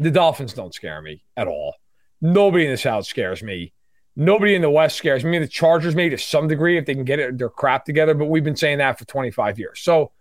The Dolphins don't scare me at all. Nobody in the South scares me. Nobody in the West scares me. The Chargers, maybe to some degree, if they can get it, their crap together, but we've been saying that for 25 years. So,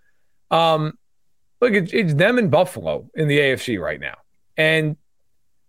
um, look, it's, it's them in Buffalo in the AFC right now. And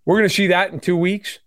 we're going to see that in two weeks.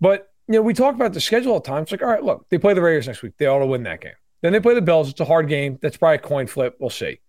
But, you know, we talk about the schedule all the time. It's Like, all right, look, they play the Raiders next week. They ought to win that game. Then they play the Bills. It's a hard game. That's probably a coin flip. We'll see.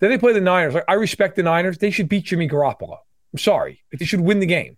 Then they play the Niners. Like, I respect the Niners. They should beat Jimmy Garoppolo. I'm sorry. But they should win the game.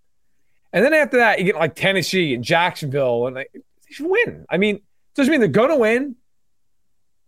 And then after that, you get like Tennessee and Jacksonville, and like, they should win. I mean, doesn't mean they're going to win,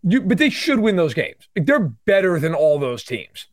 you, but they should win those games. Like, they're better than all those teams.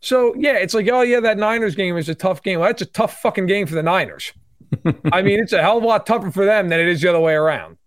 So yeah, it's like, oh yeah, that Niners game is a tough game. Well, that's a tough fucking game for the Niners. I mean, it's a hell of a lot tougher for them than it is the other way around.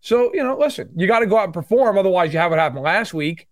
So, you know, listen, you got to go out and perform. Otherwise, you have what happened last week.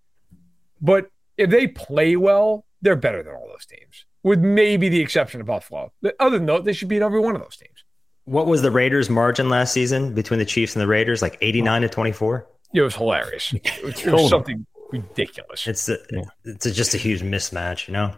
But if they play well, they're better than all those teams, with maybe the exception of Buffalo. Other than that, they should beat every one of those teams. What was the Raiders' margin last season between the Chiefs and the Raiders? Like 89 to 24? It was hilarious. It was, it was something ridiculous. It's a, yeah. it's a, just a huge mismatch, you know.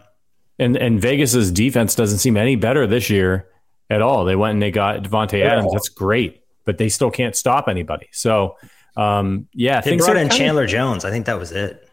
And and Vegas's defense doesn't seem any better this year at all. They went and they got Davante Adams. That's great, but they still can't stop anybody. So, um, yeah, they brought in Chandler of, Jones. I think that was it.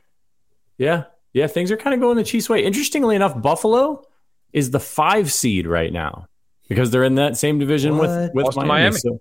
Yeah, yeah, things are kind of going the Chiefs' way. Interestingly enough, Buffalo is the five seed right now because they're in that same division what? with with Miami. Miami. So,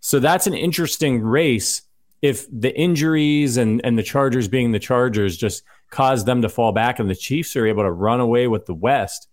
so that's an interesting race. If the injuries and and the Chargers being the Chargers just cause them to fall back, and the Chiefs are able to run away with the West,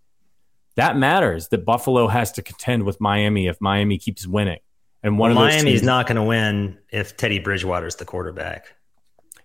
that matters. That Buffalo has to contend with Miami if Miami keeps winning. And one well, of Miami's teams, not going to win if Teddy Bridgewater's the quarterback.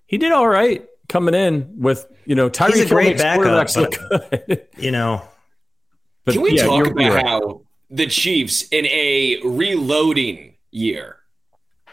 He did all right coming in with you know Tyreek He's a great backup, but, you know. But, Can we yeah, talk about right. how the Chiefs in a reloading year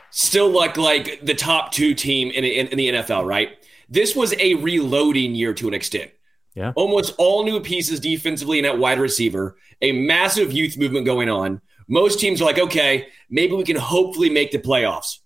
still look like the top two team in, in, in the NFL? Right. This was a reloading year to an extent. Yeah. Almost all new pieces defensively and at wide receiver, a massive youth movement going on. Most teams are like, okay, maybe we can hopefully make the playoffs.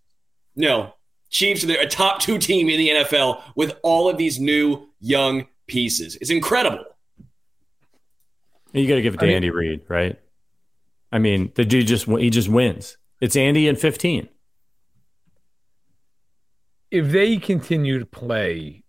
No, Chiefs are a top two team in the NFL with all of these new young pieces. It's incredible. You got to give it to I mean, Andy Reid, right? I mean, the dude just he just wins. It's Andy and 15. If they continue to play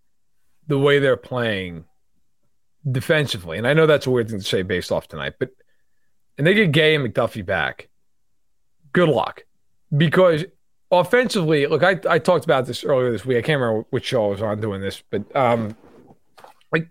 the way they're playing defensively, and I know that's a weird thing to say based off tonight, but and they get Gay and McDuffie back, good luck. Because offensively, look, I, I talked about this earlier this week. I can't remember which show I was on doing this, but um, like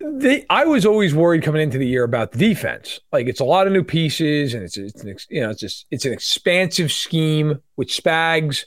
they, I was always worried coming into the year about the defense. Like it's a lot of new pieces, and it's it's an, you know it's just it's an expansive scheme with Spags,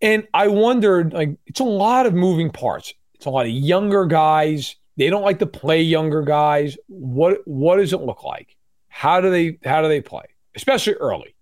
and I wondered like it's a lot of moving parts. It's a lot of younger guys. They don't like to play younger guys. What what does it look like? How do they how do they play? Especially early.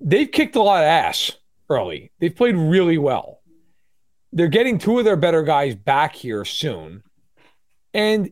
They've kicked a lot of ass early. They've played really well. They're getting two of their better guys back here soon. And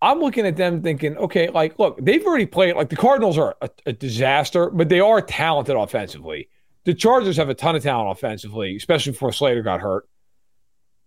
I'm looking at them thinking, okay, like, look, they've already played. Like the Cardinals are a, a, disaster, but they are talented offensively. The Chargers have a ton of talent offensively, especially before Slater got hurt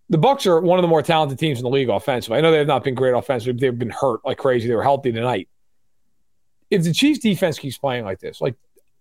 the Bucs are one of the more talented teams in the league offensively. I know they have not been great offensively, they've been hurt like crazy. They were healthy tonight. If the Chiefs defense keeps playing like this, like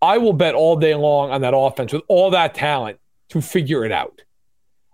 I will bet all day long on that offense with all that talent to figure it out.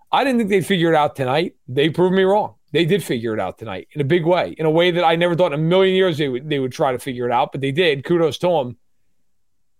I didn't think they'd figure it out tonight. They proved me wrong. They did figure it out tonight in a big way, in a way that I never thought in a million years they would they would try to figure it out, but they did. Kudos to them.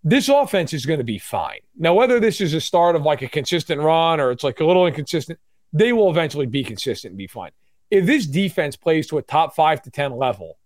This offense is going to be fine. Now, whether this is a start of like a consistent run or it's like a little inconsistent, they will eventually be consistent and be fine. If this defense plays to a top five to 10 level,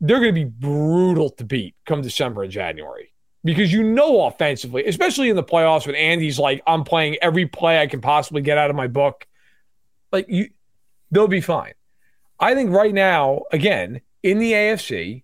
they're going to be brutal to beat come December and January because you know offensively, especially in the playoffs when Andy's like, I'm playing every play I can possibly get out of my book. Like you, they'll be fine. I think right now, again, in the AFC,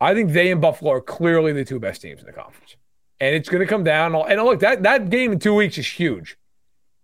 I think they and Buffalo are clearly the two best teams in the conference. And it's going to come down. And look, that, that game in two weeks is huge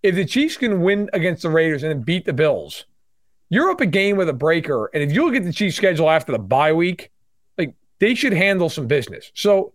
if the Chiefs can win against the Raiders and then beat the Bills, you're up a game with a breaker. And if you look at the Chiefs schedule after the bye week, like they should handle some business. So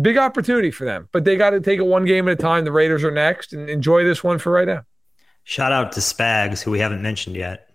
big opportunity for them, but they got to take it one game at a time. The Raiders are next and enjoy this one for right now. Shout out to Spags, who we haven't mentioned yet.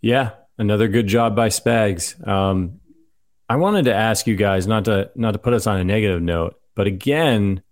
Yeah, another good job by Spags. Um, I wanted to ask you guys not to not to put us on a negative note, but again,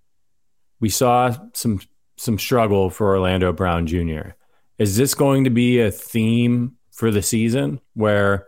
we saw some some struggle for Orlando Brown Jr. Is this going to be a theme for the season where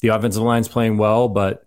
the offensive line's playing well, but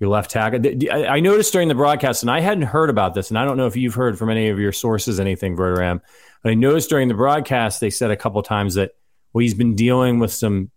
your left tackle? I noticed during the broadcast, and I hadn't heard about this, and I don't know if you've heard from any of your sources anything, Verderame, but I noticed during the broadcast they said a couple times that well he's been dealing with some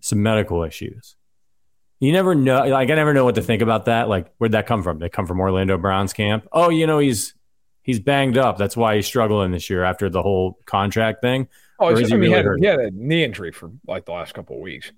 some medical issues. You never know. Like I never know what to think about that. Like where'd that come from? They come from Orlando Brown's camp. Oh, you know he's he's banged up. That's why he's struggling this year after the whole contract thing. Oh, he, really he, had, he, had, a knee injury for like the last couple of weeks.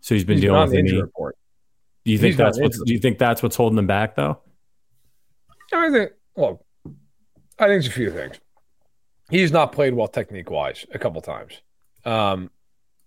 So he's been he's dealing with the injury knee. report. Do you think he's that's what's? Do you think that's what's holding him back, though? I think. Well, I think it's a few things. He's not played well technique wise a couple times, um,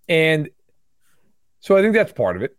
and so I think that's part of it.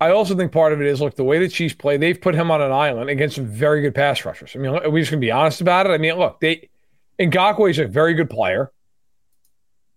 I also think part of it is look the way the Chiefs play. They've put him on an island against some very good pass rushers. I mean, are we just gonna be honest about it? I mean, look, they Ngakoue is a very good player.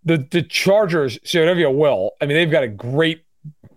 The the Chargers, say whatever you will. I mean, they've got a great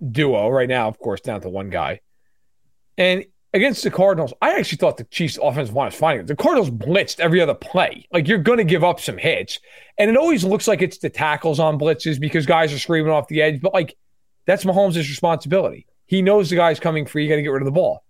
duo right now, of course, down to one guy. And against the Cardinals, I actually thought the Chiefs' offensive line was fine. The Cardinals blitzed every other play. Like you're going to give up some hits, and it always looks like it's the tackles on blitzes because guys are screaming off the edge. But like that's Mahomes' responsibility. He knows the guy's coming free. You got to get rid of the ball.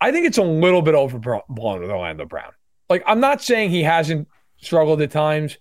I think it's a little bit overblown with Orlando Brown. Like I'm not saying he hasn't struggled at times.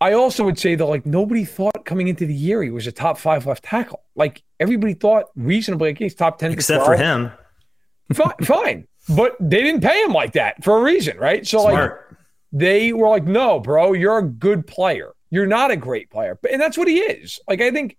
I also would say that like nobody thought coming into the year he was a top five left tackle. Like everybody thought reasonably, like he's top ten, except for him. Fine, fine, but they didn't pay him like that for a reason, right? So Smart. like they were like, "No, bro, you're a good player. You're not a great player," and that's what he is. Like I think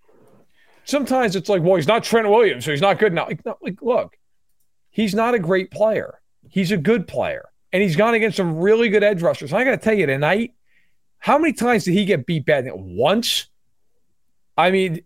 sometimes it's like, "Well, he's not Trent Williams, so he's not good enough." Like, no, like look, he's not a great player. He's a good player, and he's gone against some really good edge rushers. And I got to tell you tonight how many times did he get beat bad? Once? I mean,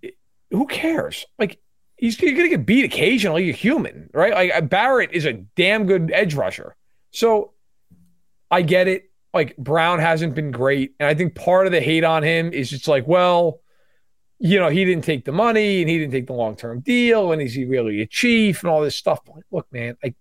who cares? Like, he's going to get beat occasionally. You're human, right? Like, uh, Barrett is a damn good edge rusher. So I get it. Like, Brown hasn't been great. And I think part of the hate on him is just like, well, you know, he didn't take the money and he didn't take the long term deal. And is he really a chief and all this stuff? But look, man, like,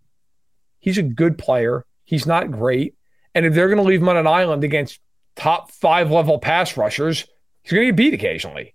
he's a good player. He's not great. And if they're to leave him on an island against top five level pass rushers, he's going to get beat occasionally.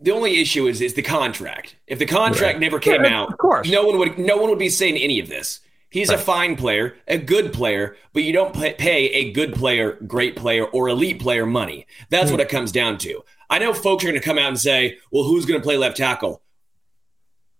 The only issue is is the contract. If the contract right. never came yeah, out, of course, no one would no one would be saying any of this. He's right. a fine player, a good player, but you don't pay a good player, great player, or elite player money. That's mm. what it comes down to. I know folks are going to come out and say, "Well, who's going to play left tackle?"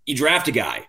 You draft a guy,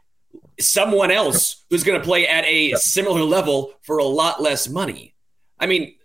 someone else who's going to play at a similar level for a lot less money. I mean,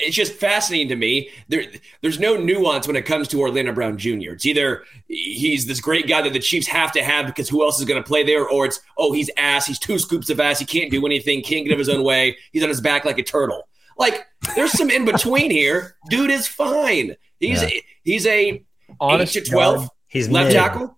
it's just fascinating to me. There, there's no nuance when it comes to Orlando Brown Jr. It's either he's this great guy that the Chiefs have to have because who else is going to play there, or it's oh he's ass, he's two scoops of ass, he can't do anything, can't get of his own way, he's on his back like a turtle. Like there's some in between here. Dude is fine. He's yeah. he's a Honest eight to twelve. God, he's left mid. tackle.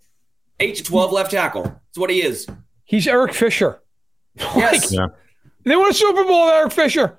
Eight to twelve left tackle. That's what he is. He's Eric Fisher. Yes. Like, yeah. They won a Super Bowl with Eric Fisher.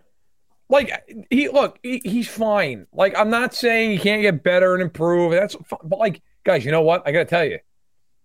Like he look, he, he's fine. Like I'm not saying he can't get better and improve. That's fine. but like guys, you know what? I got to tell you,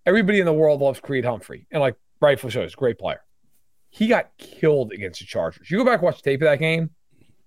everybody in the world loves Creed Humphrey, and like rightfully so, he's a great player. He got killed against the Chargers. You go back watch the tape of that game.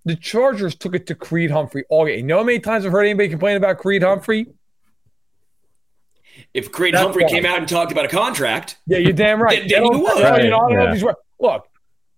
The Chargers took it to Creed Humphrey all game. You know how many times I've heard anybody complain about Creed Humphrey? If Creed That's Humphrey came out and talked about a contract, yeah, you're damn right. then, then you would. Right. You know, I don't yeah. know if he's Look,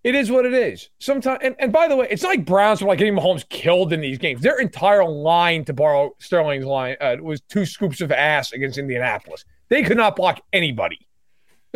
it is what it is. Sometimes, and, and by the way, it's not like Browns were like getting Mahomes killed in these games. Their entire line, to borrow Sterling's line, uh, was two scoops of ass against Indianapolis. They could not block anybody.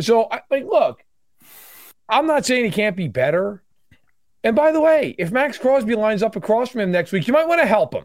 So, I, like, look, I'm not saying he can't be better. And by the way, if Maxx Crosby lines up across from him next week, you might want to help him.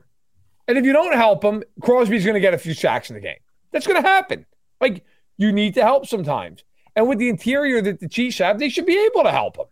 And if you don't help him, Crosby's going to get a few sacks in the game. That's going to happen. Like, you need to help sometimes. And with the interior that the Chiefs have, they should be able to help him.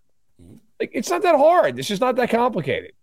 Like it's not that hard. It's just not that complicated.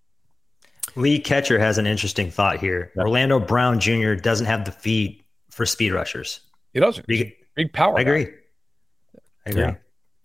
Lee Catcher has an interesting thought here. Orlando Brown Jr. doesn't have the feet for speed rushers. He doesn't. Big, big power. I agree. I agree. Yeah.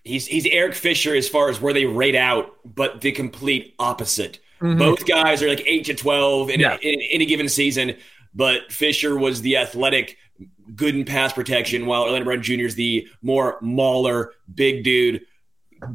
He's he's Eric Fisher as far as where they rate out, but the complete opposite. Mm-hmm. Both guys are like eight to twelve in, yeah. in, in any given season, but Fisher was the athletic, good in pass protection, while Orlando Brown Jr. is the more mauler, big dude,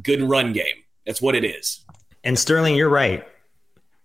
good in run game. That's what it is. And Sterling, you're right.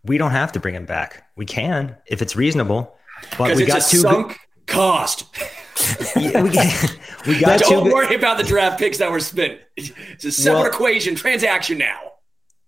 We don't have to bring him back. We can if it's reasonable. But we got two sunk good- cost. yeah, we, we got Don't worry about the draft picks that were spent. It's a separate well, equation, transaction now.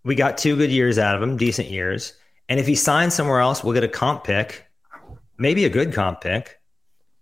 We got two good years out of him, decent years. And if he signs somewhere else, we'll get a comp pick, maybe a good comp pick.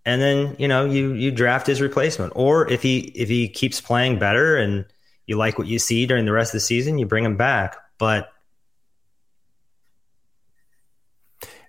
And then, you know, you you draft his replacement. Or if he if he keeps playing better and you like what you see during the rest of the season, you bring him back. But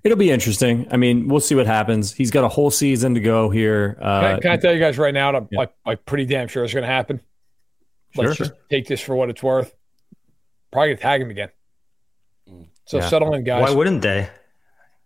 It'll be interesting. I mean, we'll see what happens. He's got a whole season to go here. Uh, can, I, can, I, tell you guys right now? I'm, yeah. like, like pretty damn sure it's going to happen. Let's sure. just take this for what it's worth. Probably going to tag him again. So yeah. settle in, guys. Why wouldn't they?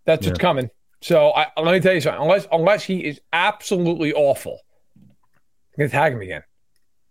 That's yeah. what's coming. So I, let me tell you something. Unless unless he is absolutely awful, I'm going to tag him again.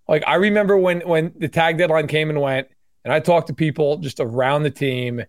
Like I remember when when the tag deadline came and went, and I talked to people just around the team,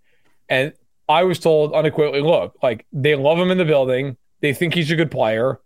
And I was told unequivocally, look, like they love him in the building. They think he's a good player.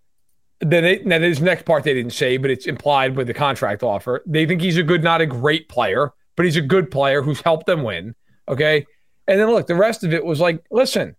Then they, now next part they didn't say, but it's implied with the contract offer. They think he's a good, not a great player, but he's a good player who's helped them win. Okay. And then look, the rest of it was like, listen,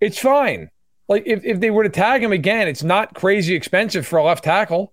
it's fine. Like if, if they were to tag him again, it's not crazy expensive for a left tackle.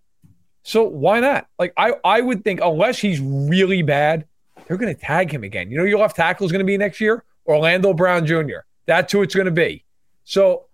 So why not? Like I, I would think unless he's really bad, they're going to tag him again. You know, your left tackle is going to be next year, Orlando Brown Jr. That's who it's going to be. So,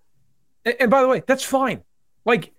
and, and by the way, that's fine. Like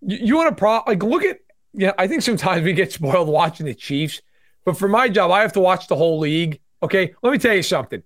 you, you want to pro like look at yeah. I think sometimes we get spoiled watching the Chiefs, but for my job, I have to watch the whole league. Okay, let me tell you something.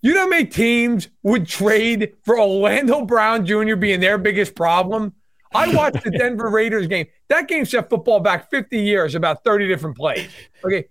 You know how many teams would trade for Orlando Brown Jr. being their biggest problem? I watched the Denver Raiders game. That game set football back 50 years, about 30 different plays. Okay.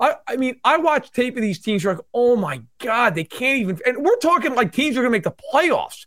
I, I mean, I watched tape of these teams. You're like, oh my God, they can't even. And we're talking like teams are going to make the playoffs.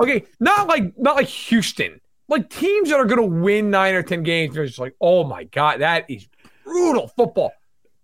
Okay. Not like, not like Houston, like teams that are going to win nine or 10 games. They're just like, oh my God, that is brutal football.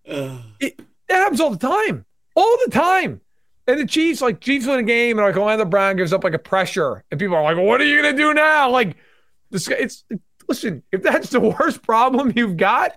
It, that happens all the time. All the time. And the Chiefs, like Chiefs win a game, and like Orlando Brown gives up like a pressure, and people are like, "What are you gonna do now?" Like, this, it's listen. If that's the worst problem you've got,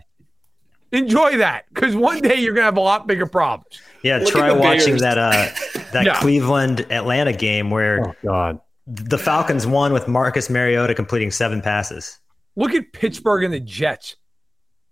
enjoy that because one day you're gonna have a lot bigger problems. Yeah, Look try watching Bears. that uh that yeah. Cleveland Atlanta game where oh, God the Falcons won with Marcus Mariota completing seven passes. Look at Pittsburgh and the Jets.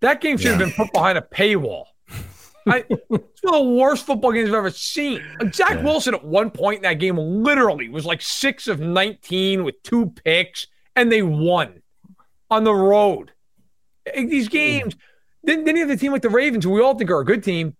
That game should yeah. have been put behind a paywall. I, it's one of the worst football games I've ever seen. Zach yeah. Wilson at one point in that game literally was like six of 19 with two picks, and they won on the road. These hmm. games, then, then you have the team like the Ravens, who we all think are a good team.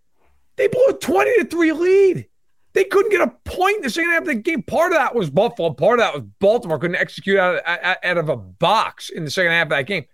They blew a 20 to 3 lead. They couldn't get a point in the second half of the game. Part of that was Buffalo. Part of that was Baltimore couldn't execute out of, out of a box in the second half of that game.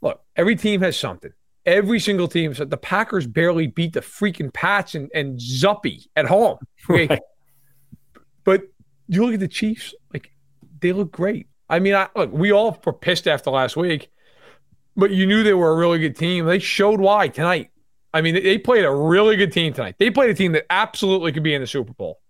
Look, every team has something. Every single team said the Packers barely beat the freaking Pats and, and Zappe at home. Okay? Right. But you look at the Chiefs, like they look great. I mean, I, look, we all were pissed after last week, but you knew they were a really good team. They showed why tonight. I mean, they played a really good team tonight. They played a team that absolutely could be in the Super Bowl.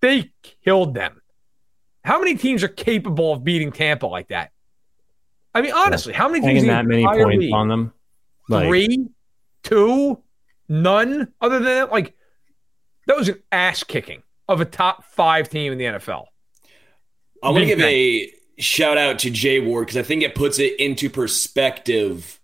They killed them. How many teams are capable of beating Tampa like that? I mean, honestly, how many teams that many points league? on them? Like, Three, two, none. Other than that, like that was an ass kicking of a top five team in the NFL. I want to give a shout out to Jay Ward because I think it puts it into perspective.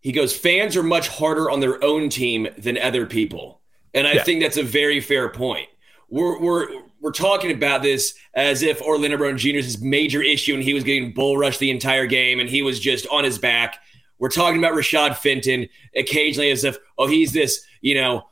He goes, fans are much harder on their own team than other people. And I yeah. think that's a very fair point. We're, we're, we're talking about this as if Orlando Brown Jr. is his major issue and he was getting bull rushed the entire game and he was just on his back. We're talking about Rashad Fenton occasionally as if, oh, he's this, you know,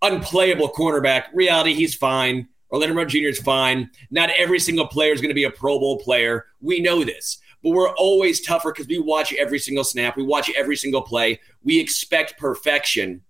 unplayable cornerback. Reality, he's fine. Orlando Brown Jr. is fine. Not every single player is going to be a Pro Bowl player. We know this. But we're always tougher because we watch every single snap. We watch every single play. We expect perfection.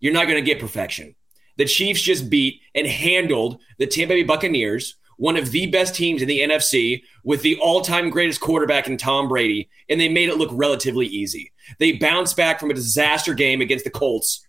You're not going to get perfection. The Chiefs just beat and handled the Tampa Bay Buccaneers, one of the best teams in the NFC with the all time greatest quarterback in Tom Brady, and they made it look relatively easy. They bounced back from a disaster game against the Colts.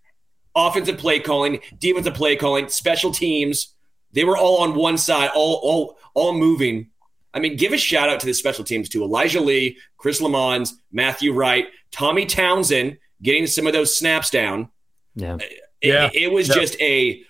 Offensive play calling, defensive play calling, special teams. They were all on one side, all all all moving. I mean, give a shout out to the special teams too. Elijah Lee, Chris Lammons, Matthew Wright, Tommy Townsend getting some of those snaps down. Yeah. It, yeah. it, it was just a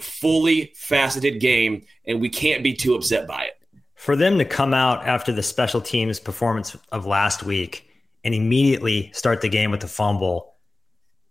fully faceted game, and we can't be too upset by it. For them to come out after the special teams performance of last week and immediately start the game with a fumble,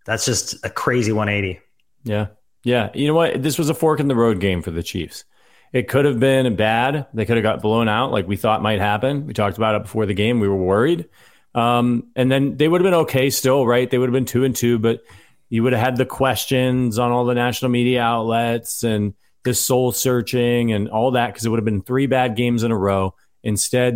that's just a crazy 180. Yeah. Yeah. You know what? This was a fork in the road game for the Chiefs. It could have been bad. They could have got blown out like we thought might happen. We talked about it before the game. We were worried. Um, and then they would have been okay still, right? They would have been two and two, but you would have had the questions on all the national media outlets and the soul searching and all that because it would have been three bad games in a row. Instead,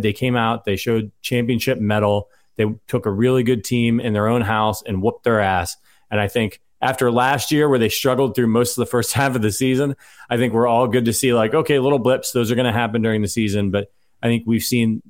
they came out, they showed championship medal. They took a really good team in their own house and whooped their ass. And I think after last year, where they struggled through most of the first half of the season, I think we're all good to see like, okay, little blips, those are going to happen during the season. But I think we've seen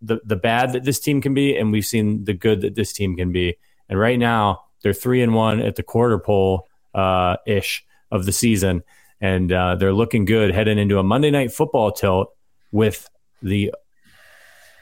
the the bad that this team can be, and we've seen the good that this team can be. And right now, they're three and one at the quarter pole uh, ish of the season. and uh, they're looking good heading into a Monday night football tilt with the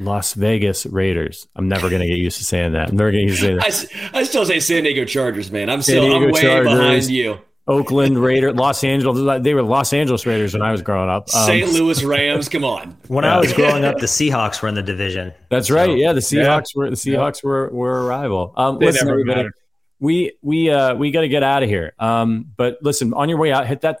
Las Vegas Raiders. I'm never going to get used to saying that. I'm never going to say that. I, I, still say San Diego Chargers, man. I'm still I'm way Chargers, behind you. Oakland Raiders, Los Angeles. They were Los Angeles Raiders when I was growing up. Um, St. Louis Rams. Come on. When I was growing up, the Seahawks were in the division. That's right. So, yeah, the Seahawks yeah. were the Seahawks yeah. were were a rival. Um, listen, everybody. Mattered we we uh we got to get out of here. Um but listen on your way out hit that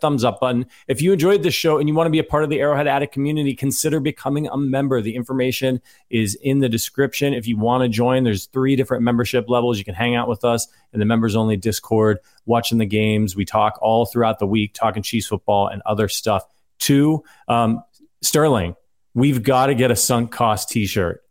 thumbs up button. If you enjoyed this show and you want to be a part of the arrowhead addict community consider becoming a member. The information is in the description. If you want to join there's three different membership levels. You can hang out with us in the members only discord watching the games. We talk all throughout the week talking chiefs football and other stuff too. Um sterling we've got to get a sunk cost t-shirt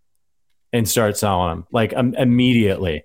and start selling them like um, immediately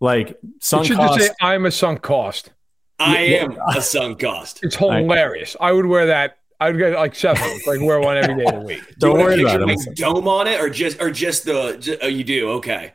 like sunk should cost. just say I'm a sunk cost. I am a sunk cost. It's hilarious. I, I would wear that. I would get like seven, like wear one every day of the week. Don't worry about it. Dome on it, or just or just the. Just, oh, you do okay.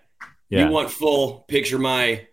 Yeah. You want full picture my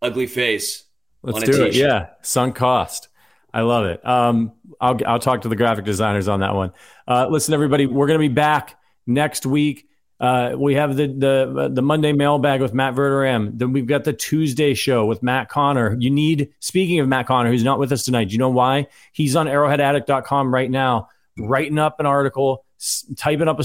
ugly face. Let's do t-shirt. it. Yeah, sunk cost. I love it. Um, I'll I'll talk to the graphic designers on that one. Uh, listen, everybody, we're going to be back next week. Uh, we have the the the Monday mailbag with Matt Verderame. Then we've got the Tuesday show with Matt Connor. You need speaking of Matt Connor, who's not with us tonight. Do you know why? He's on arrowheadaddict.com right now, writing up an article, s- typing up a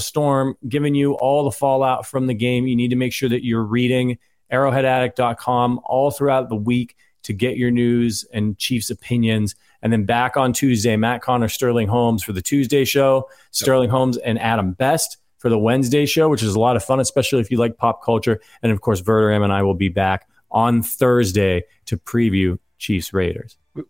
storm, giving you all the fallout from the game. You need to make sure that you're reading arrowheadaddict.com all throughout the week to get your news and Chiefs opinions. And then back on Tuesday, Matt Connor, Sterling Holmes for the Tuesday show, Sterling Holmes and Adam Best for the Wednesday show, which is a lot of fun, especially if you like pop culture. And of course, Verderame and I will be back on Thursday to preview Chiefs Raiders.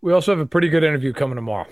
We also have a pretty good interview coming tomorrow.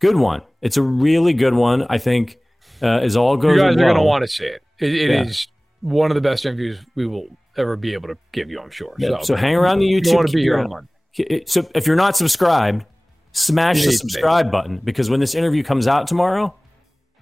Good one. It's a really good one. I think uh, as all goes. You guys well, are going to want to see it. It, it yeah. is one of the best interviews we will ever be able to give you. I'm sure. Yeah. So, so hang around the YouTube. You want to be here on So if you're not subscribed, smash the subscribe button because when this interview comes out tomorrow,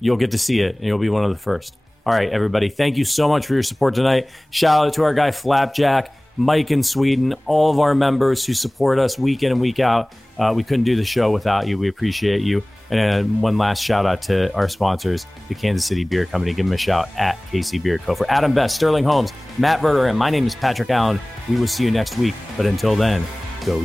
you'll get to see it and you'll be one of the first. All right, everybody. Thank you so much for your support tonight. Shout out to our guy Flapjack, Mike in Sweden, all of our members who support us week in and week out. Uh, we couldn't do the show without you. We appreciate you. And one last shout out to our sponsors, the Kansas City Bier Company. Give them a shout at KC Bier Co. For Adam Best, Sterling Holmes, Matt Verder, and my name is Patrick Allen. We will see you next week. But until then, go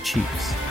Chiefs.